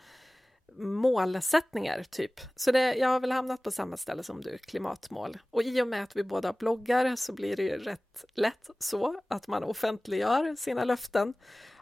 målsättningar, typ. Så det, jag har väl hamnat på samma ställe som du, klimatmål. Och i och med att vi båda bloggar så blir det ju rätt lätt så att man offentliggör sina löften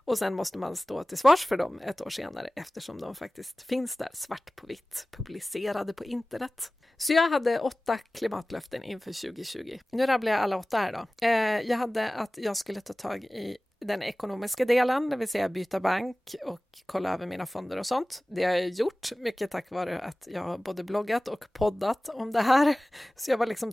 och sen måste man stå till svars för dem ett år senare eftersom de faktiskt finns där svart på vitt, publicerade på internet. Så jag hade åtta klimatlöften inför 2020. Nu rabblar jag alla åtta här då. Eh, jag hade att jag skulle ta tag i den ekonomiska delen, det vill säga byta bank och kolla över mina fonder och sånt. Det har jag gjort, mycket tack vare att jag har både bloggat och poddat om det här, så jag var liksom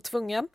tvungen.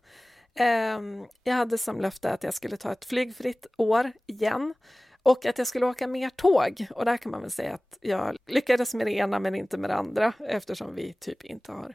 Ehm, jag hade som löfte att jag skulle ta ett flygfritt år igen och att jag skulle åka mer tåg. Och där kan man väl säga att jag lyckades med det ena men inte med det andra eftersom vi typ inte har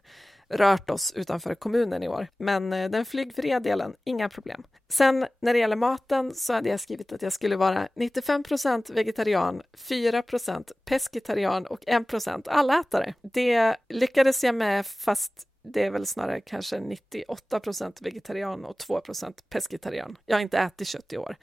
rört oss utanför kommunen i år. Men eh, den flygfria delen, inga problem. Sen när det gäller maten så hade jag skrivit att jag skulle vara 95% vegetarian, 4% pescetarian och 1% allätare. Det lyckades jag med fast det är väl snarare kanske 98% vegetarian och 2% pescetarian. Jag har inte ätit kött i år.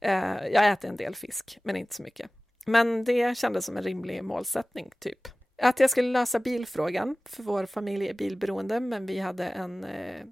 Eh, jag äter en del fisk, men inte så mycket. Men det kändes som en rimlig målsättning, typ. Att jag skulle lösa bilfrågan, för vår familj är bilberoende, men vi hade en, eh,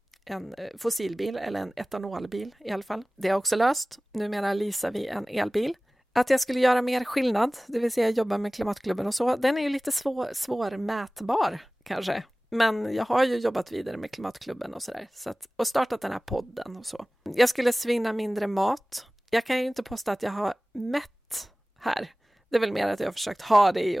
en eh, fossilbil, eller en etanolbil i alla fall. Det har också löst. Numera leasar vi en elbil. Att jag skulle göra mer skillnad, det vill säga jobba med Klimatklubben och så, den är ju lite svår, svårmätbar kanske. Men jag har ju jobbat vidare med Klimatklubben och sådär, så att, och startat den här podden och så. Jag skulle svinna mindre mat. Jag kan ju inte påstå att jag har mätt här. Det är väl mer att jag har försökt ha det i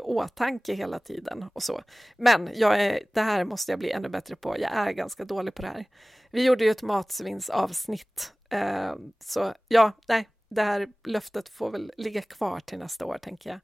åtanke hela tiden och så. Men jag är, det här måste jag bli ännu bättre på. Jag är ganska dålig på det här. Vi gjorde ju ett matsvinnsavsnitt, eh, så ja, nej, det här löftet får väl ligga kvar till nästa år, tänker jag.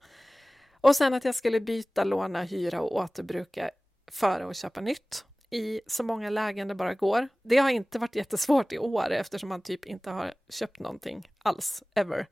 Och sen att jag skulle byta, låna, hyra och återbruka före att köpa nytt i så många lägen det bara går. Det har inte varit jättesvårt i år eftersom man typ inte har köpt någonting alls, ever.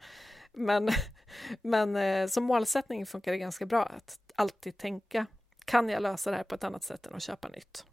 Men, men eh, som målsättning funkar det ganska bra att alltid tänka, kan jag lösa det här på ett annat sätt än att köpa nytt?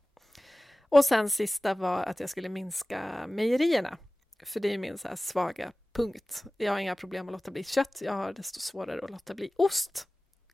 Och sen sista var att jag skulle minska mejerierna, för det är min så svaga punkt. Jag har inga problem att låta bli kött, jag har desto svårare att låta bli ost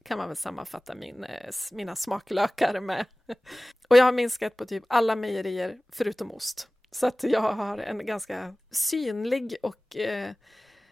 kan man väl sammanfatta min, eh, mina smaklökar med. Och jag har minskat på typ alla mejerier förutom ost. Så att jag har en ganska synlig och eh,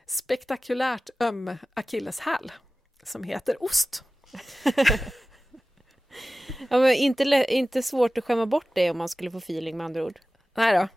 spektakulärt öm akilleshäl som heter ost. ja, men inte, inte svårt att skämma bort det om man skulle få feeling med andra ord. Nej då.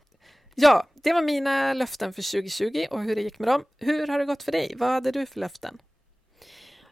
Ja, det var mina löften för 2020 och hur det gick med dem. Hur har det gått för dig? Vad hade du för löften?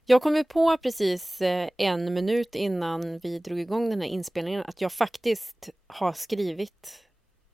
Jag kom på precis eh, en minut innan vi drog igång den här inspelningen att jag faktiskt har skrivit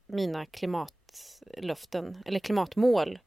mina klimatlöften, eller klimatmål,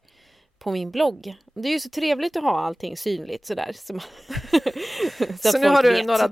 på min blogg. Det är ju så trevligt att ha allting synligt sådär. Så, så, så nu, har du några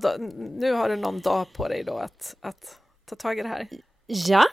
nu har du någon dag på dig då att, att ta tag i det här? Ja,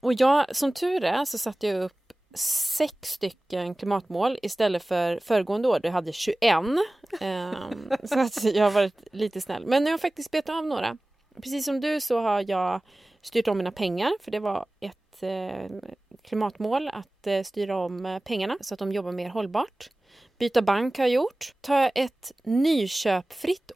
och jag, som tur är så satte jag upp sex stycken klimatmål istället för föregående år, då jag hade 21. Um, ehm, så att jag har varit lite snäll. Men nu har jag faktiskt betat av några. Precis som du så har jag styrt om mina pengar, för det var ett eh, klimatmål att eh, styra om eh, pengarna så att de jobbar mer hållbart. Byta bank har jag gjort. Ta ett nyköpfritt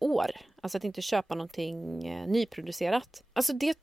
år. Alltså att inte köpa någonting eh, nyproducerat. Alltså det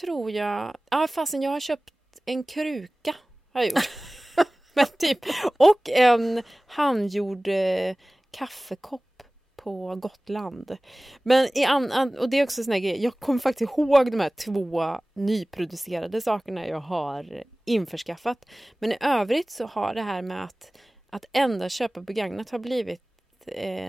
tror jag... Ja, fasen jag har köpt en kruka. Har jag gjort. Men typ. Och en handgjord eh, kaffekopp på Gotland. Men i an, och det är också sån här grej, jag kommer faktiskt ihåg de här två nyproducerade sakerna jag har införskaffat. Men i övrigt så har det här med att, att endast köpa begagnat har blivit eh,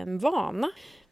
en vana.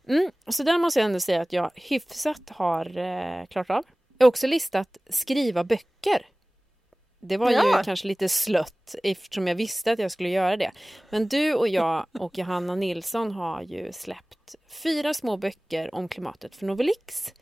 Mm, så där måste jag ändå säga att jag hyfsat har eh, klarat av. Jag har också listat skriva böcker. Det var ja. ju kanske lite slött eftersom jag visste att jag skulle göra det. Men du och jag och Johanna Nilsson har ju släppt fyra små böcker om klimatet för Novelix.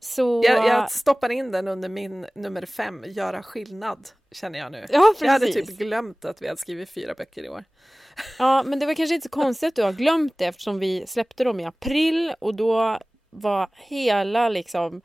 Så... Jag, jag, stoppar in den under min nummer fem, Göra skillnad, känner jag nu. Ja, precis. Jag hade typ glömt att vi hade skrivit fyra böcker i år. Ja, men det var kanske inte så konstigt att du har glömt det eftersom vi släppte dem i april och då var hela liksom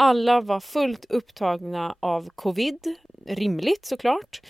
alla var fullt upptagna av covid, rimligt såklart.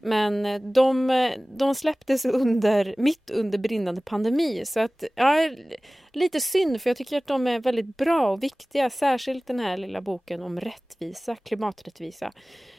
Men eh, de, eh, de släpptes under, mitt under brinnande pandemi. Så att, ja, lite synd, för jag tycker att de är väldigt bra och viktiga. Särskilt den här lilla boken om rättvisa, klimaträttvisa.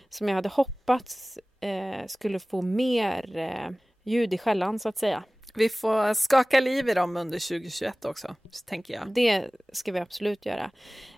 Som jag hade hoppats eh, skulle få mer eh, ljud i skällan, så att säga. Vi får skaka liv i dem under 2021 också, tänker jag. Det ska vi absolut göra.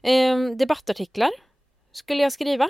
Eh, debattartiklar skulle jag skriva.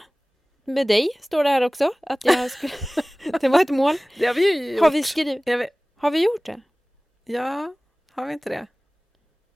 Med dig, står det här också. Att jag skulle... det var ett mål. Det har vi ju gjort. Har vi, skrivit... har vi gjort det? Ja, har vi inte det?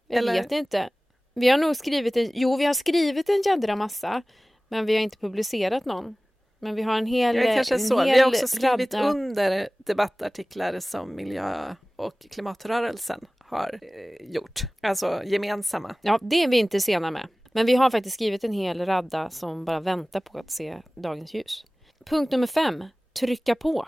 Jag Eller... vet inte. Vi har nog skrivit en... Jo, vi har skrivit en jädra massa. Men vi har inte publicerat någon. Men vi har en hel... Ja, kanske så. Vi har också skrivit radda... under debattartiklar som miljö och klimatrörelsen har eh, gjort. Alltså gemensamma. Ja, det är vi inte sena med. Men vi har faktiskt skrivit en hel radda som bara väntar på att se dagens ljus. Punkt nummer fem. Trycka på.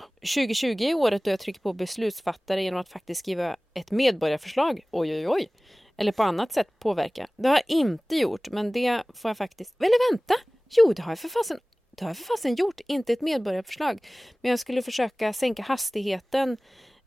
2020 är året då jag trycker på beslutsfattare genom att faktiskt skriva ett medborgarförslag. Oj, oj, oj. Eller på annat sätt påverka. Det har jag inte gjort, men det får jag faktiskt... Eller vänta! Jo, det har jag för fasen det har jag för fasen gjort, inte ett medborgarförslag. Men jag skulle försöka sänka hastigheten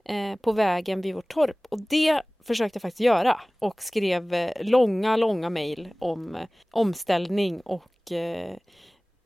eh, på vägen vid vårt torp. Och det försökte jag faktiskt göra. Och skrev eh, långa, långa mejl om eh, omställning och eh,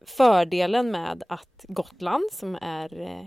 fördelen med att Gotland, som är eh,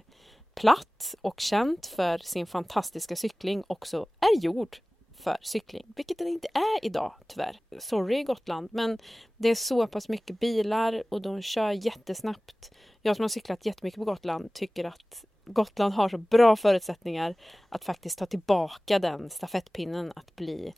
platt och känt för sin fantastiska cykling, också är gjord för cykling, vilket den inte är idag tyvärr. Sorry Gotland, men det är så pass mycket bilar och de kör jättesnabbt. Jag som har cyklat jättemycket på Gotland tycker att Gotland har så bra förutsättningar att faktiskt ta tillbaka den stafettpinnen att bli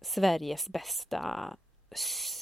Sveriges bästa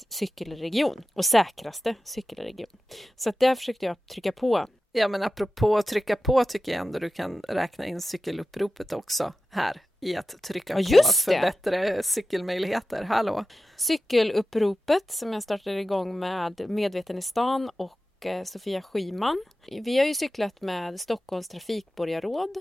cykelregion och säkraste cykelregion. Så att där försökte jag trycka på Ja, men apropå att trycka på tycker jag ändå du kan räkna in cykeluppropet också här i att trycka ja, på för det. bättre cykelmöjligheter. Hallå! Cykeluppropet som jag startade igång med Medveten i stan och eh, Sofia Skyman. Vi har ju cyklat med Stockholms trafikborgarråd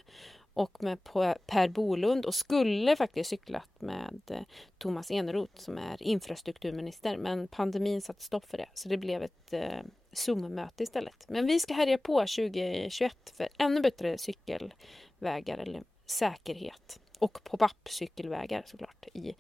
och med Per Bolund och skulle faktiskt cyklat med eh, Thomas Eneroth som är infrastrukturminister men pandemin satte stopp för det så det blev ett eh, Zoom-möte istället. Men vi ska härja på 2021 för ännu bättre cykelvägar eller säkerhet och pop-up cykelvägar såklart i,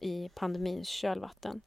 i pandemins kölvatten.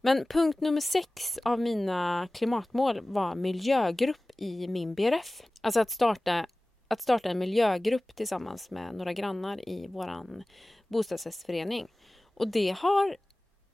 Men punkt nummer sex av mina klimatmål var miljögrupp i min BRF. Alltså att starta att starta en miljögrupp tillsammans med några grannar i vår bostadsrättsförening. Och det har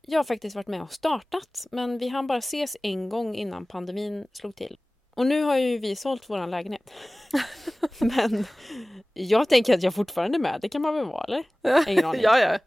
jag faktiskt varit med och startat, men vi hann bara ses en gång innan pandemin slog till. Och nu har ju vi sålt vår lägenhet. men jag tänker att jag fortfarande är med, det kan man väl vara eller? Ingen aning. ja, ja.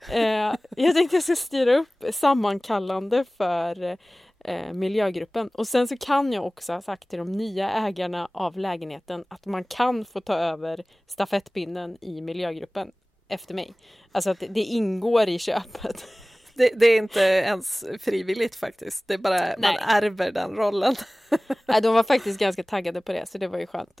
Eh, jag tänkte att jag ska styra upp sammankallande för eh, miljögruppen. Och sen så kan jag också ha sagt till de nya ägarna av lägenheten att man kan få ta över stafettpinnen i miljögruppen efter mig. Alltså att det ingår i köpet. Det, det, är inte ens frivilligt faktiskt, det är bara Nej. man ärver den rollen. Nej, de var faktiskt ganska taggade på det, så det var ju skönt.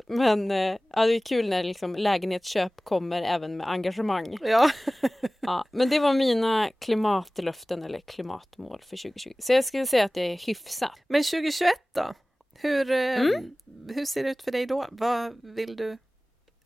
Men eh, ja, det är kul när liksom lägenhetsköp kommer även med engagemang. Ja. ja. Men det var mina klimatlöften eller klimatmål för 2020. Så jag skulle säga att det är hyfsat. Men 2021 då? Hur, eh, mm. hur ser det ut för dig då? Vad vill du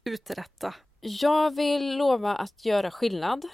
uträtta? Jag vill lova att göra skillnad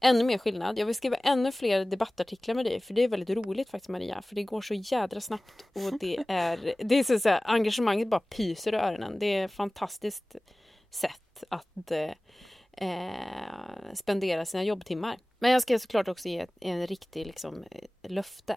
ännu mer skillnad. Jag vill skriva ännu fler debattartiklar med dig för det är väldigt roligt faktiskt Maria. För det går så jädra snabbt och det är, det är så, så här, engagemanget bara pyser i öronen. Det är ett fantastiskt sätt att eh, spendera sina jobbtimmar. Men jag ska såklart också ge en riktig liksom, löfte.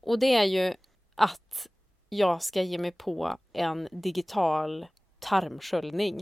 Och det är ju att jag ska ge mig på en digital tarmsköljning.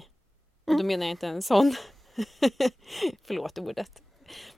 Och då mm. menar jag inte en sån. Förlåt ordet.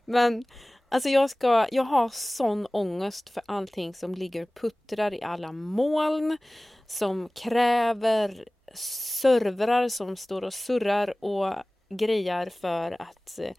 Men alltså jag, ska, jag har sån ångest för allting som ligger och puttrar i alla moln. Som kräver servrar som står och surrar och grejar för att eh,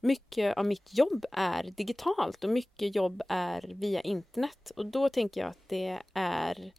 mycket av mitt jobb är digitalt och mycket jobb är via internet. Och då tänker jag att det är...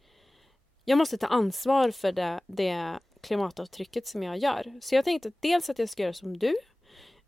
Jag måste ta ansvar för det, det klimatavtrycket som jag gör. Så jag tänkte dels att jag ska göra som du.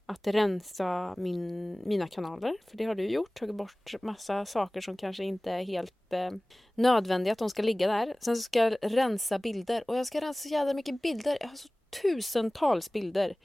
Att rensa min, mina kanaler, för det har du gjort. Tagit bort massa saker som kanske inte är helt eh, nödvändiga att de ska ligga där. Sen så ska jag rensa bilder och jag ska rensa så jävla mycket bilder. Jag har så tusentals bilder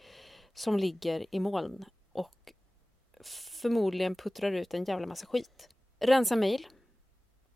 som ligger i moln och förmodligen puttrar ut en jävla massa skit. Rensa mejl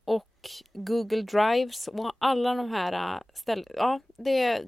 och Google Drives och alla de här äh, ställena. Ja, det,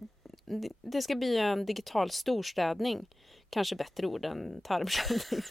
det ska bli en digital storstädning. Kanske bättre ord än tarmsköljning.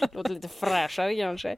Låter lite fräschare kanske.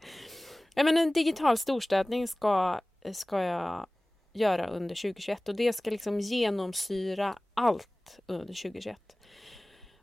Ja, men en digital storstädning ska, ska jag göra under 2021 och det ska liksom genomsyra allt under 2021.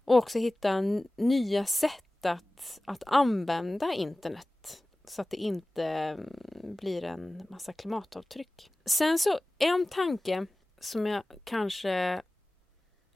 Och också hitta nya sätt att, att använda internet så att det inte mm, blir en massa klimatavtryck. Sen så en tanke som jag kanske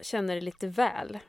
känner lite väl.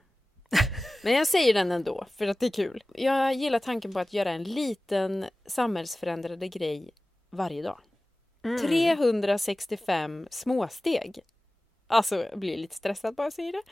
Men jag säger den ändå, för att det är kul. Jag gillar tanken på att göra en liten samhällsförändrande grej varje dag. Mm. 365 småsteg. Alltså, jag blir lite stressad bara jag säger det.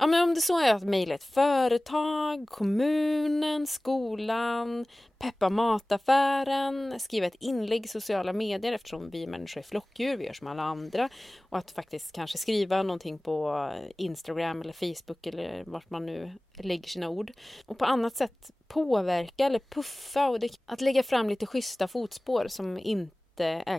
Ja, men om det så är att mejla ett företag, kommunen, skolan, peppa mataffären, skriva ett inlägg i sociala medier eftersom vi människor är flockdjur, vi gör som alla andra. Och att faktiskt kanske skriva någonting på Instagram eller Facebook eller vart man nu lägger sina ord. Och på annat sätt påverka eller puffa och det, att lägga fram lite schyssta fotspår som inte är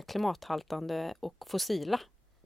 klimathaltande och fossila.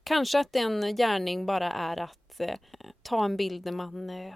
Kanske att en gärning bara är att eh, ta en bild när man eh,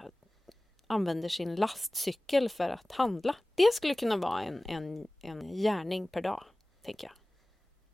använder sin lastcykel för att handla. Det skulle kunna vara en, en, en gärning per dag, tänker jag.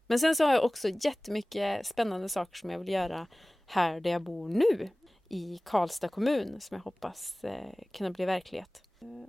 Men sen så har jag också jättemycket spännande saker som jag vill göra här där jag bor nu i Karlstad kommun som jag hoppas eh, kunna bli verklighet.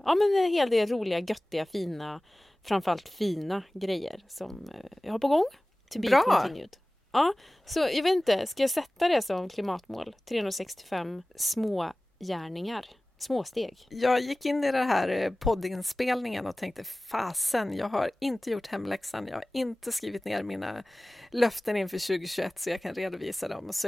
Ja, men en hel del roliga, göttiga, fina, framförallt fina grejer som eh, jag har på gång. To be Bra! Continued. Ja, så jag vet inte, ska jag sätta det som klimatmål? 365 små gärningar, små steg. Jag gick in i den här eh, poddinspelningen och tänkte fasen, jag har inte gjort hemläxan, jag har inte skrivit ner mina löften inför 2021 så jag kan redovisa dem. Så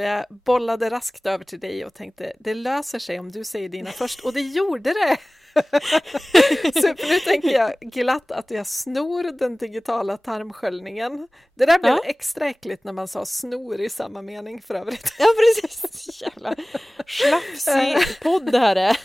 jag bollade raskt över till dig och tänkte det löser sig om du säger dina först och det gjorde det! så nu tänker jag glatt att jag snor den digitala tarmsköljningen. Det där blev ja. extra äckligt när man sa snor i samma mening för övrigt. Ja precis, jävla slafsig podd det här är.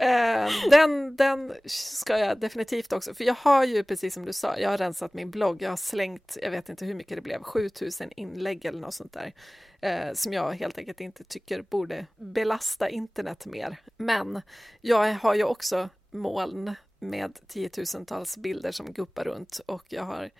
Eh, den, den ska jag definitivt också, för jag har ju precis som du sa, jag har rensat min blogg, jag har slängt, jag vet inte hur mycket det blev, 7000 inlägg eller något sånt där, eh, som jag helt enkelt inte tycker borde belasta internet mer. Men jag har ju också moln med tiotusentals bilder som guppar runt och jag har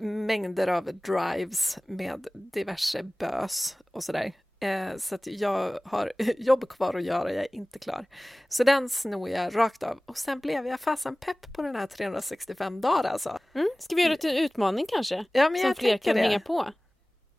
mängder av drives med diverse bös och sådär. Eh, så att jag har jobb kvar att göra, jag är inte klar. Så den snor jag rakt av. Och sen blev jag fasen pepp på den här 365 dagar alltså. Mm. Ska vi göra det till en utmaning kanske? Ja, men Som fler kan det. hänga på?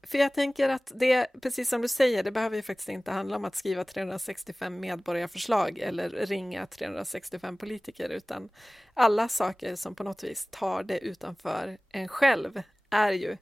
För jag tänker att det, precis som du säger, det behöver ju faktiskt inte handla om att skriva 365 medborgarförslag eller ringa 365 politiker, utan alla saker som på något vis tar det utanför en själv är ju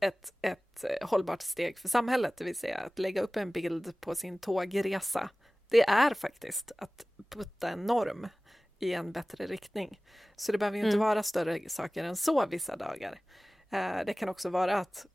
ett, ett eh, hållbart steg för samhället, det vill säga att lägga upp en bild på sin tågresa. Det är faktiskt att putta en norm i en bättre riktning. Så det behöver ju inte mm. vara större saker än så vissa dagar. Eh, det kan också vara att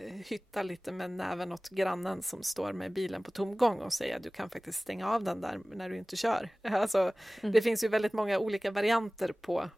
hytta lite med näven åt grannen som står med bilen på tomgång och säga du kan faktiskt stänga av den där när du inte kör. Alltså, mm. Det finns ju väldigt många olika varianter på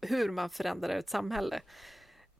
hur man förändrar ett samhälle.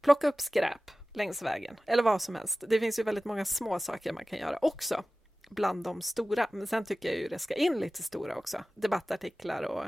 Plocka upp skräp längs vägen, eller vad som helst. Det finns ju väldigt många små saker man kan göra också bland de stora. Men sen tycker jag ju det ska in lite stora också. Debattartiklar och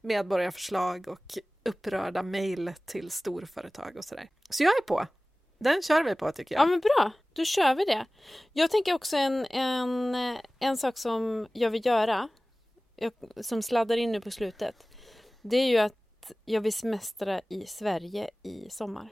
medborgarförslag och upprörda mejl till storföretag och sådär. Så jag är på. Den kör vi på tycker jag. Ja men bra, då kör vi det. Jag tänker också en, en, en sak som jag vill göra, som sladdar in nu på slutet. Det är ju att jag vill semestra i Sverige i sommar.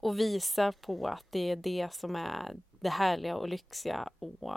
Och visa på att det är det som är det härliga och lyxiga och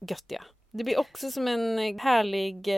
göttiga. Det blir också som en härlig,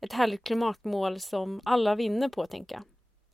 ett härligt klimatmål som alla vinner på, tänker jag.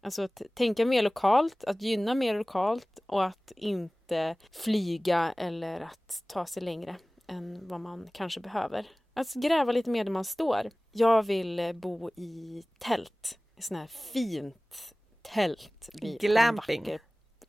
Alltså att tänka mer lokalt, att gynna mer lokalt och att inte flyga eller att ta sig längre än vad man kanske behöver. Att gräva lite mer där man står. Jag vill bo i tält. Sån här fint tält. Glamping.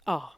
Ja,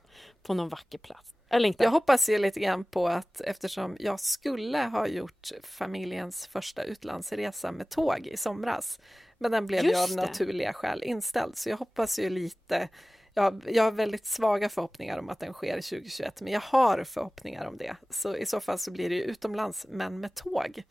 på någon vacker plats. Jag, jag hoppas ju lite grann på att eftersom jag skulle ha gjort familjens första utlandsresa med tåg i somras, men den blev ju av naturliga skäl inställd, så jag hoppas ju lite jag, jag har väldigt svaga förhoppningar om att den sker 2021, men jag har förhoppningar om det. Så i så fall så blir det ju utomlands, men med tåg.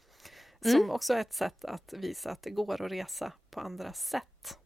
Som mm. också är ett sätt att visa att det går att resa på andra sätt.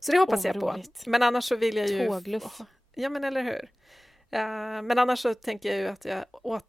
Så det hoppas oh, jag på. Roligt. Men annars så vill jag ju... Tågluff. Ja, men eller hur. Uh, men annars så tänker jag ju att jag,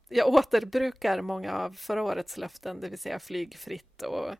jag återbrukar många av förra årets löften, det vill säga flygfritt och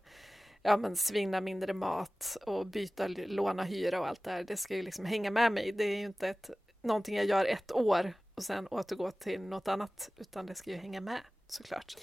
ja, men svinna mindre mat och byta, låna, hyra och allt det här. Det ska ju liksom hänga med mig. Det är ju inte ett, någonting jag gör ett år och sen återgå till något annat, utan det ska ju hänga med såklart.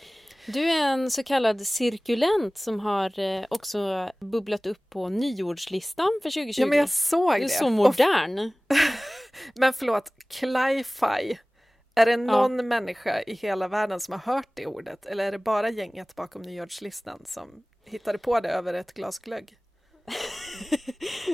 Du är en så kallad cirkulent som har eh, också bubblat upp på nyordslistan för 2020. Ja, men jag såg det. Du är så modern. men förlåt, Cli-Fi. Är det någon ja. människa i hela världen som har hört det ordet eller är det bara gänget bakom nyordslistan som hittade på det över ett glas glögg?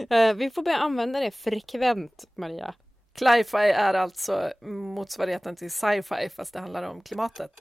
Eh, vi får börja använda det frekvent, Maria. Cli-Fi är alltså motsvarigheten till sci-fi fast det handlar om klimatet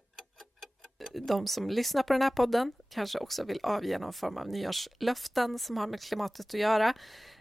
de som lyssnar på den här podden kanske också vill avge någon form av nyårslöften som har med klimatet att göra,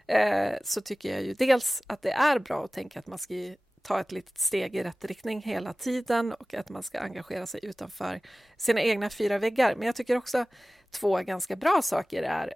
eh, så tycker jag ju dels att det är bra att tänka att man ska ta ett litet steg i rätt riktning hela tiden och att man ska engagera sig utanför sina egna fyra väggar. Men jag tycker också två ganska bra saker är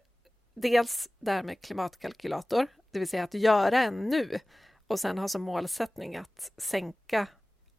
dels det här med klimatkalkylator, det vill säga att göra en nu och sen ha som målsättning att sänka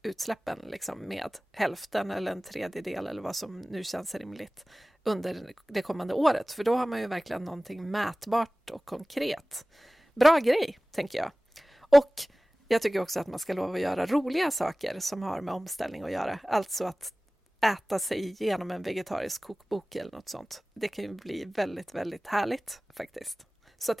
utsläppen liksom med hälften eller en tredjedel eller vad som nu känns rimligt under det kommande året. För då har man ju verkligen någonting mätbart och konkret. Bra grej, tänker jag. Och jag tycker också att man ska lova att göra roliga saker som har med omställning att göra. Alltså att äta sig igenom en vegetarisk kokbok eller något sånt. Det kan ju bli väldigt, väldigt härligt faktiskt. Så att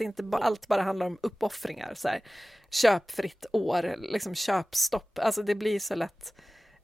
inte allt bara handlar om uppoffringar. Så här, köpfritt år, liksom köpstopp. Alltså det blir så lätt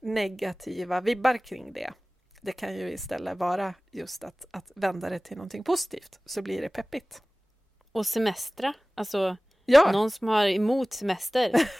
negativa vibbar kring det. Det kan ju istället vara just att, att vända det till någonting positivt, så blir det peppigt. Och semestra, alltså ja. någon som har emot semester.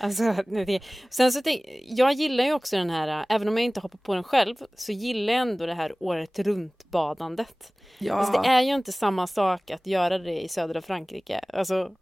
Alltså, det, sen så tänk, jag gillar ju också den här, även om jag inte hoppar på den själv, så gillar jag ändå det här året runt badandet. Ja. Alltså, det är ju inte samma sak att göra det i södra Frankrike. Alltså,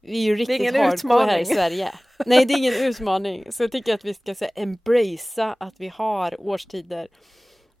vi är ju riktigt är hardcore utmaning. här i Sverige. Nej, det är ingen utmaning. Så jag tycker att vi ska så, embracea att vi har årstider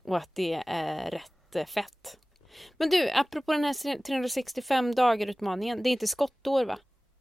och att det är rätt eh, fett. Men du, apropå den här 365 dagar utmaningen, det är inte skottår va?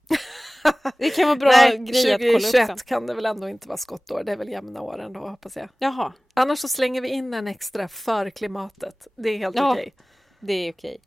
Det kan vara bra Nej, grej att kolla upp 2021 kan det väl ändå inte vara skottår, det är väl jämna år ändå hoppas jag. Jaha. Annars så slänger vi in en extra för klimatet. Det är helt ja, okej. Det är okej.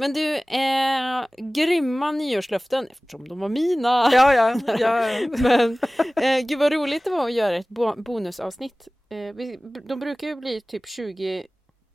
Men du, eh, grymma nyårslöften eftersom de var mina. Ja, ja. ja. Men eh, gud vad roligt det var att göra ett bo bonusavsnitt. Eh, vi, de brukar ju bli typ 20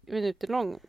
minuter lång.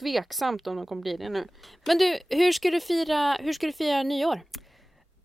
Tveksamt om de kommer bli det nu. Men du, hur ska du fira, hur ska du fira nyår?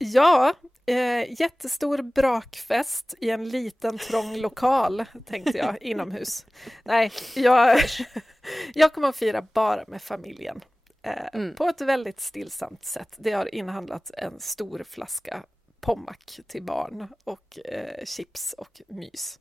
Ja, eh, jättestor brakfest i en liten trång lokal, tänkte jag, inomhus. Nej, jag, jag kommer att fira bara med familjen. Eh, mm. På ett väldigt stillsamt sätt. Det har inhandlat en stor flaska Pommac till barn och eh, chips och mys.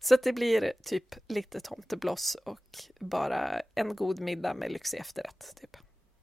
Så det blir typ lite tomtebloss och bara en god middag med lyxig efterrätt. Typ.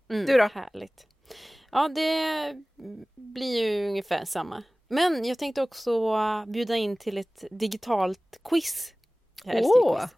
Mm, Du då? Härligt. Ja, det blir ju ungefär samma. Men jag tänkte också bjuda in till ett digitalt quiz. Åh! quiz.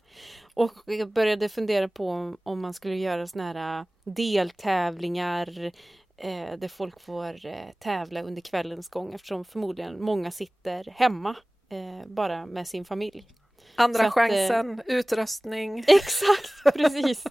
Och jag började fundera på om- man skulle göra såna här deltävlingar eh, där folk får eh, tävla under kvällens gång eftersom förmodligen många sitter hemma eh, bara med sin familj. Andra att, eh, chansen, utröstning. Exakt, precis.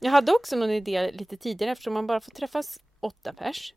Jag hade också någon idé lite tidigare eftersom man bara får träffas åtta pers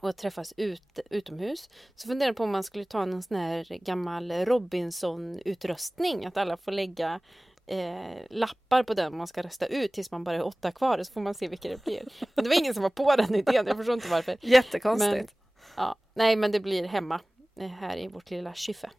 och träffas ut, utomhus. Så funderade jag på om man skulle ta någon sån här gammal Robinson-utröstning. Att alla får lägga eh, lappar på den man ska rösta ut tills man bara är åtta kvar. Så får man se vilka det blir. Men det var ingen som var på den idén. Jag förstår inte varför. Jättekonstigt. Men- Ja, nej, men det blir hemma eh, här i vårt lilla kyffe.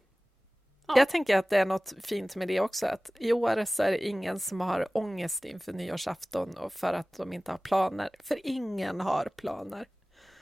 Ja. Jag tänker att det är något fint med det också, att i år så är det ingen som har ångest inför nyårsafton och för att de inte har planer. För ingen har planer.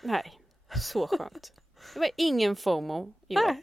Nej, så skönt. Det var ingen FOMO i år,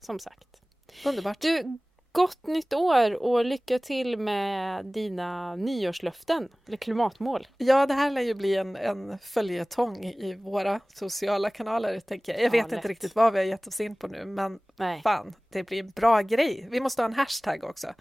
som sagt. underbart. Du, gott nytt år och lycka till med dina nyårslöften, eller klimatmål. Ja, det här lär ju bli en, en följetong i våra sociala kanaler, tänker jag. Jag Ja, vet lätt. inte riktigt vad vi har gett oss in på nu, men Nej. fan, det blir en bra grej. Vi måste ha en hashtag också.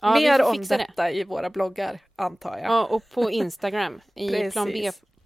Ja, Mer om fixa det. detta i våra bloggar, antar jag. Ja, och på Instagram, i. Plan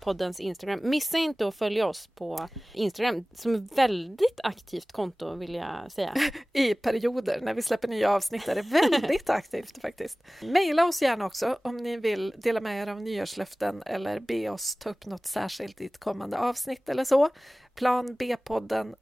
B-poddens Instagram. Missa inte att följa oss på Instagram, som är väldigt aktivt konto vill jag säga. i perioder. När vi släpper nya avsnitt är det väldigt aktivt faktiskt. Maila oss gärna också om ni vill dela med er av nyårslöften eller be oss ta upp något särskilt i ett kommande avsnitt eller så. Planbpodden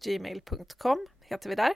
gmail.com heter vi där.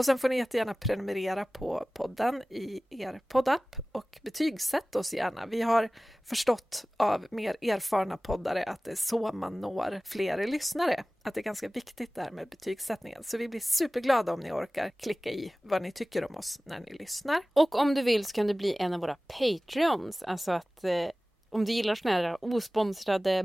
Och sen får ni jättegärna prenumerera på podden i er poddapp och betygsätt oss gärna. Vi har förstått av mer erfarna poddare att det är så man når fler lyssnare. Att det är ganska viktigt där med betygssättningen. Så vi blir superglada om ni orkar klicka i vad ni tycker om oss när ni lyssnar. Och om du vill så kan du bli en av våra Patreons. Alltså att eh, om du gillar såna här osponsrade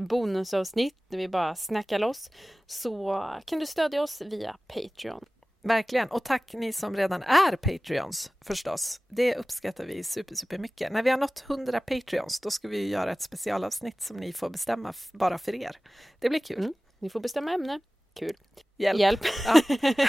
bonusavsnitt där vi bara snackar loss så kan du stödja oss via Patreon. Verkligen. Och tack ni som redan är Patreons förstås. Det uppskattar vi super, super mycket. När vi har nått 100 Patreons då ska vi göra ett specialavsnitt som ni får bestämma bara för er. Det blir kul. Mm. Ni får bestämma ämne. Kul. Hjälp. Hjälp. Ja.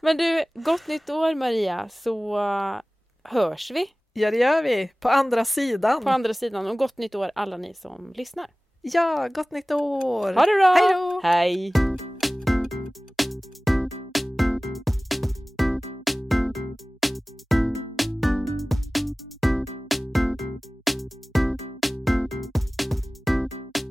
Men du, gott nytt år Maria, så hörs vi Ja, det gör vi. På andra sidan. på andra sidan. Och gott nytt år alla ni som lyssnar. Ja, gott nytt år! Ha det bra! Hej då! Hej!